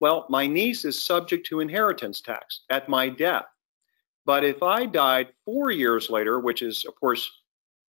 Well, my niece is subject to inheritance tax at my death. But if I died four years later, which is, of course,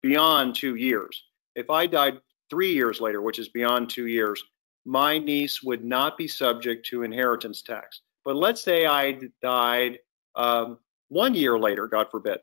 beyond two years, if I died three years later, which is beyond two years, my niece would not be subject to inheritance tax. But let's say I died um, one year later, God forbid.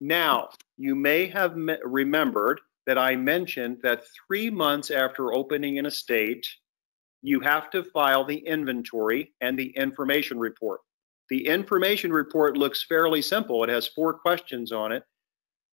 Now, you may have me- remembered that I mentioned that three months after opening an estate, you have to file the inventory and the information report. The information report looks fairly simple. It has four questions on it.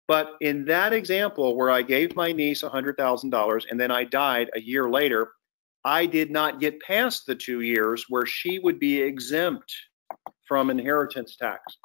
But in that example where I gave my niece $100,000 and then I died a year later, I did not get past the two years where she would be exempt from inheritance tax.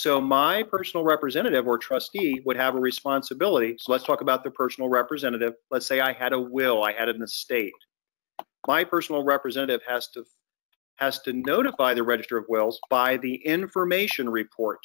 So my personal representative or trustee would have a responsibility. So let's talk about the personal representative. Let's say I had a will, I had an estate. My personal representative has to has to notify the Register of Wills by the information report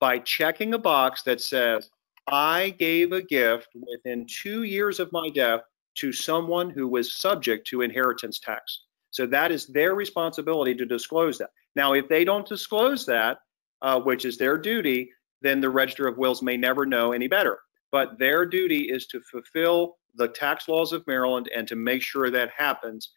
by checking a box that says, I gave a gift within two years of my death to someone who was subject to inheritance tax. So that is their responsibility to disclose that. Now, if they don't disclose that, uh, which is their duty, then the Register of Wills may never know any better. But their duty is to fulfill the tax laws of Maryland and to make sure that happens.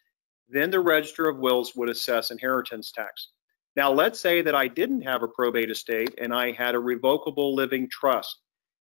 Then the Register of Wills would assess inheritance tax. Now, let's say that I didn't have a probate estate and I had a revocable living trust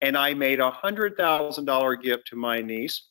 and I made a $100,000 gift to my niece.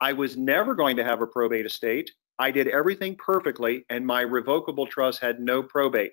I was never going to have a probate estate. I did everything perfectly and my revocable trust had no probate.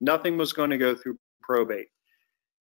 Nothing was going to go through probate.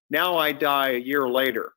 Now I die a year later.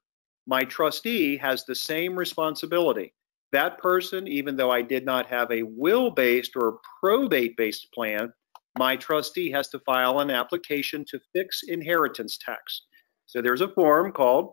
My trustee has the same responsibility. That person, even though I did not have a will based or probate based plan, my trustee has to file an application to fix inheritance tax. So there's a form called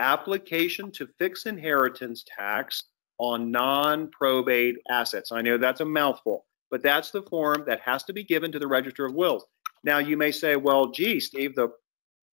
Application to Fix Inheritance Tax on Non-Probate Assets. I know that's a mouthful, but that's the form that has to be given to the Register of Wills. Now you may say, well, gee, Steve, the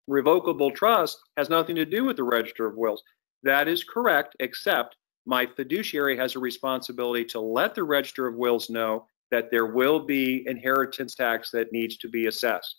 revocable trust has nothing to do with the Register of Wills. That is correct, except my fiduciary has a responsibility to let the Register of Wills know that there will be inheritance tax that needs to be assessed.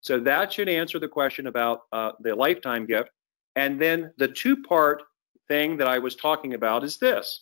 So that should answer the question about uh, the lifetime gift. And then the two part thing that I was talking about is this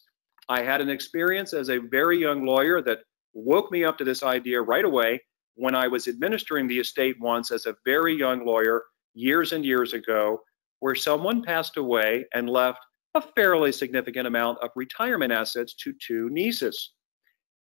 I had an experience as a very young lawyer that woke me up to this idea right away when I was administering the estate once as a very young lawyer years and years ago, where someone passed away and left a fairly significant amount of retirement assets to two nieces.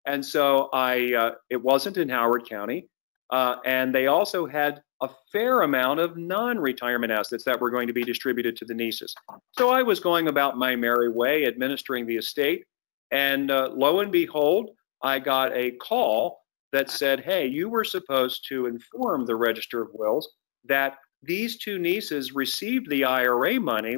And so I, uh, it wasn't in Howard County. Uh, and they also had a fair amount of non-retirement assets that were going to be distributed to the nieces. So I was going about my merry way, administering the estate. And uh, lo and behold, I got a call that said, hey, you were supposed to inform the Register of Wills that these two nieces received the IRA money,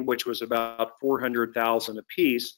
which was about 400,000 apiece.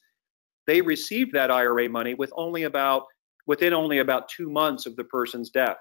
They received that IRA money with only about within only about two months of the person's death.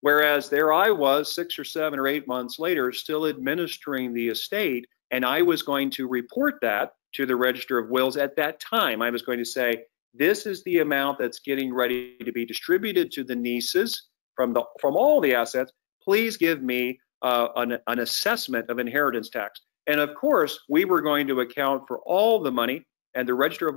Whereas there I was six or seven or eight months later, still administering the estate, and I was going to report that to the Register of Wills at that time. I was going to say, this is the amount that's getting ready to be distributed to the nieces from the from all the assets. Please give me uh, an, an assessment of inheritance tax. And of course, we were going to account for all the money, and the Register of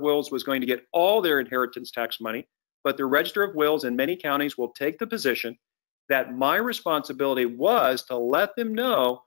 Wills was going to get all their inheritance tax money but the Register of Wills in many counties will take the position that my responsibility was to let them know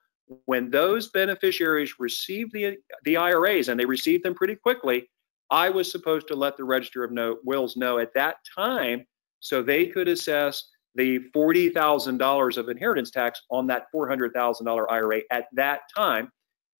when those beneficiaries received the, the IRAs, and they received them pretty quickly, I was supposed to let the Register of no, Wills know at that time so they could assess the $40,000 of inheritance tax on that $400,000 IRA at that time.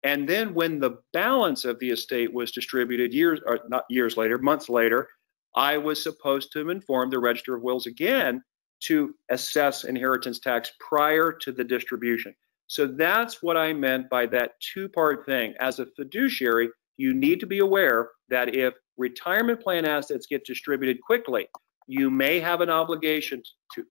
And then when the balance of the estate was distributed years, or not years later, months later, I was supposed to inform the Register of Wills again to assess inheritance tax prior to the distribution. So that's what I meant by that two part thing. As a fiduciary, you need to be aware that if retirement plan assets get distributed quickly, you may have an obligation to,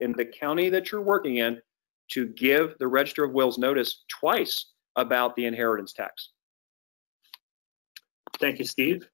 in the county that you're working in, to give the Register of Wills notice twice about the inheritance tax. Thank you, Steve.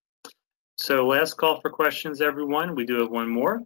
So last call for questions, everyone. We do have one more.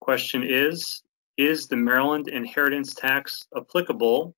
Question is, is the Maryland inheritance tax applicable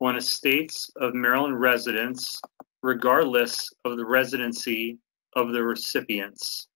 on estates of Maryland residents regardless of the residency of the recipients?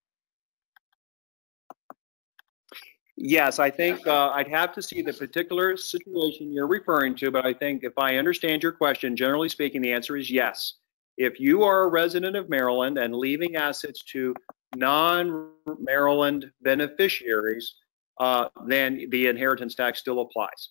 Yes, I think uh, I'd have to see the particular situation you're referring to, but I think if I understand your question, generally speaking, the answer is yes. If you are a resident of Maryland and leaving assets to non-Maryland beneficiaries, uh, then the inheritance tax still applies.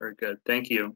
Very good. Thank you.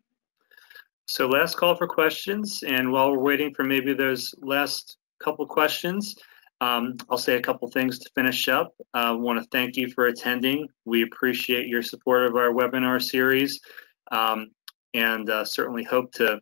So last call for questions. And while we're waiting for maybe those last couple questions, um, I'll say a couple things to finish up. I uh, want to thank you for attending. We appreciate your support of our webinar series um, and uh, certainly hope to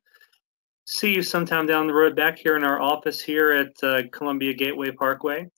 see you sometime down the road back here in our office here at uh, Columbia Gateway Parkway.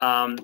Um,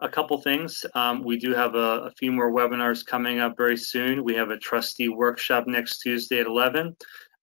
a couple things. Um, we do have a, a, few more webinars coming up very soon. We have a trustee workshop next Tuesday at 11.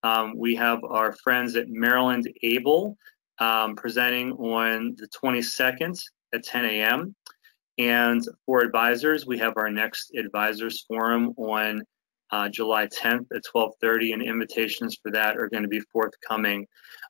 Um, we have our friends at Maryland Able um, presenting on the 22nd at 10 a.m. And for advisors, we have our next advisors forum on uh, July 10th at 12:30, and invitations for that are going to be forthcoming.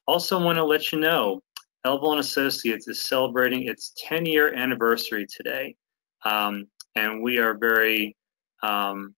Also, want to let you know, Elville Associates is celebrating its 10-year anniversary today, um, and we are very um,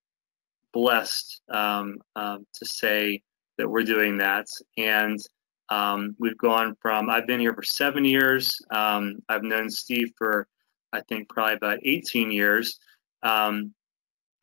blessed um, um to say that we're doing that. And um, we've gone from, I've been here for seven years. Um, I've known Steve for, I think, probably about 18 years. Um,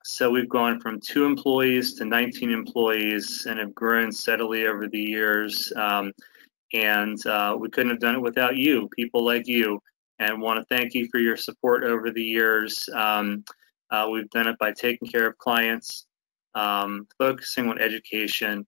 so we've gone from two employees to 19 employees and have grown steadily over the years. Um, and uh, we couldn't have done it without you, people like you. And want to thank you for your support over the years. Um, uh, we've done it by taking care of clients, um, focusing on education,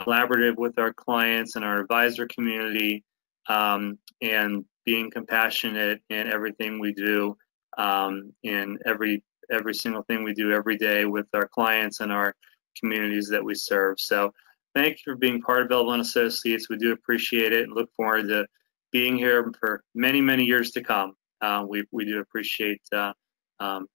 collaborative with our clients and our advisor community, um, and being compassionate in everything we do, um, in every every single thing we do every day with our clients and our communities that we serve. So, thank you for being part of Elville Associates. We do appreciate it and look forward to being here for many many years to come. Uh, we we do appreciate uh, um,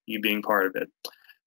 you being part of it.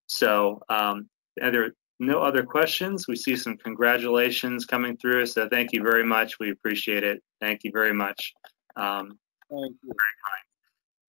So, um, other no other questions. We see some congratulations coming through. So thank you very much. We appreciate it. Thank you very much. Um, thank you.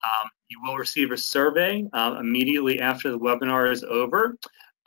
Um, you will receive a survey uh, immediately after the webinar is over.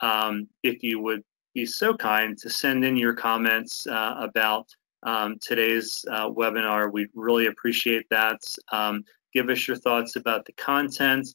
Um, if you would be so kind to send in your comments uh, about um, today's uh, webinar, we'd really appreciate that. Um, give us your thoughts about the content.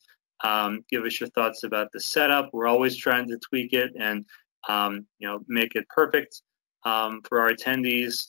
Um, give us your thoughts about the setup. We're always trying to tweak it and um, you know, make it perfect um, for our attendees.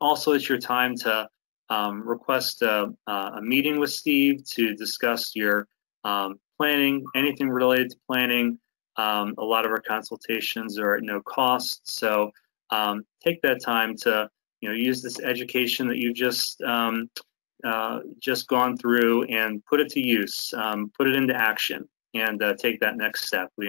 Also, it's your time to um, request a, a, meeting with Steve to discuss your um, planning, anything related to planning. Um, a lot of our consultations are at no cost, so um, take that time to you know use this education that you've just uh, just gone through and put it to use, put it into action, and uh, take that next step. We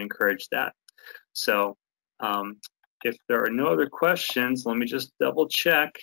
encourage that. So um, if there are no other questions, let me just double check.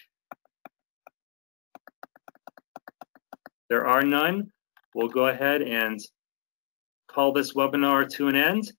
There are none. We'll go ahead and call this webinar to an end,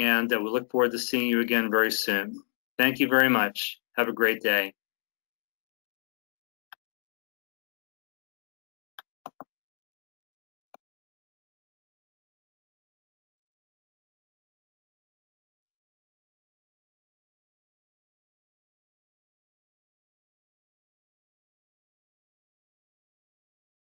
and uh, we look forward to seeing you again very soon. Thank you very much. Have a great day.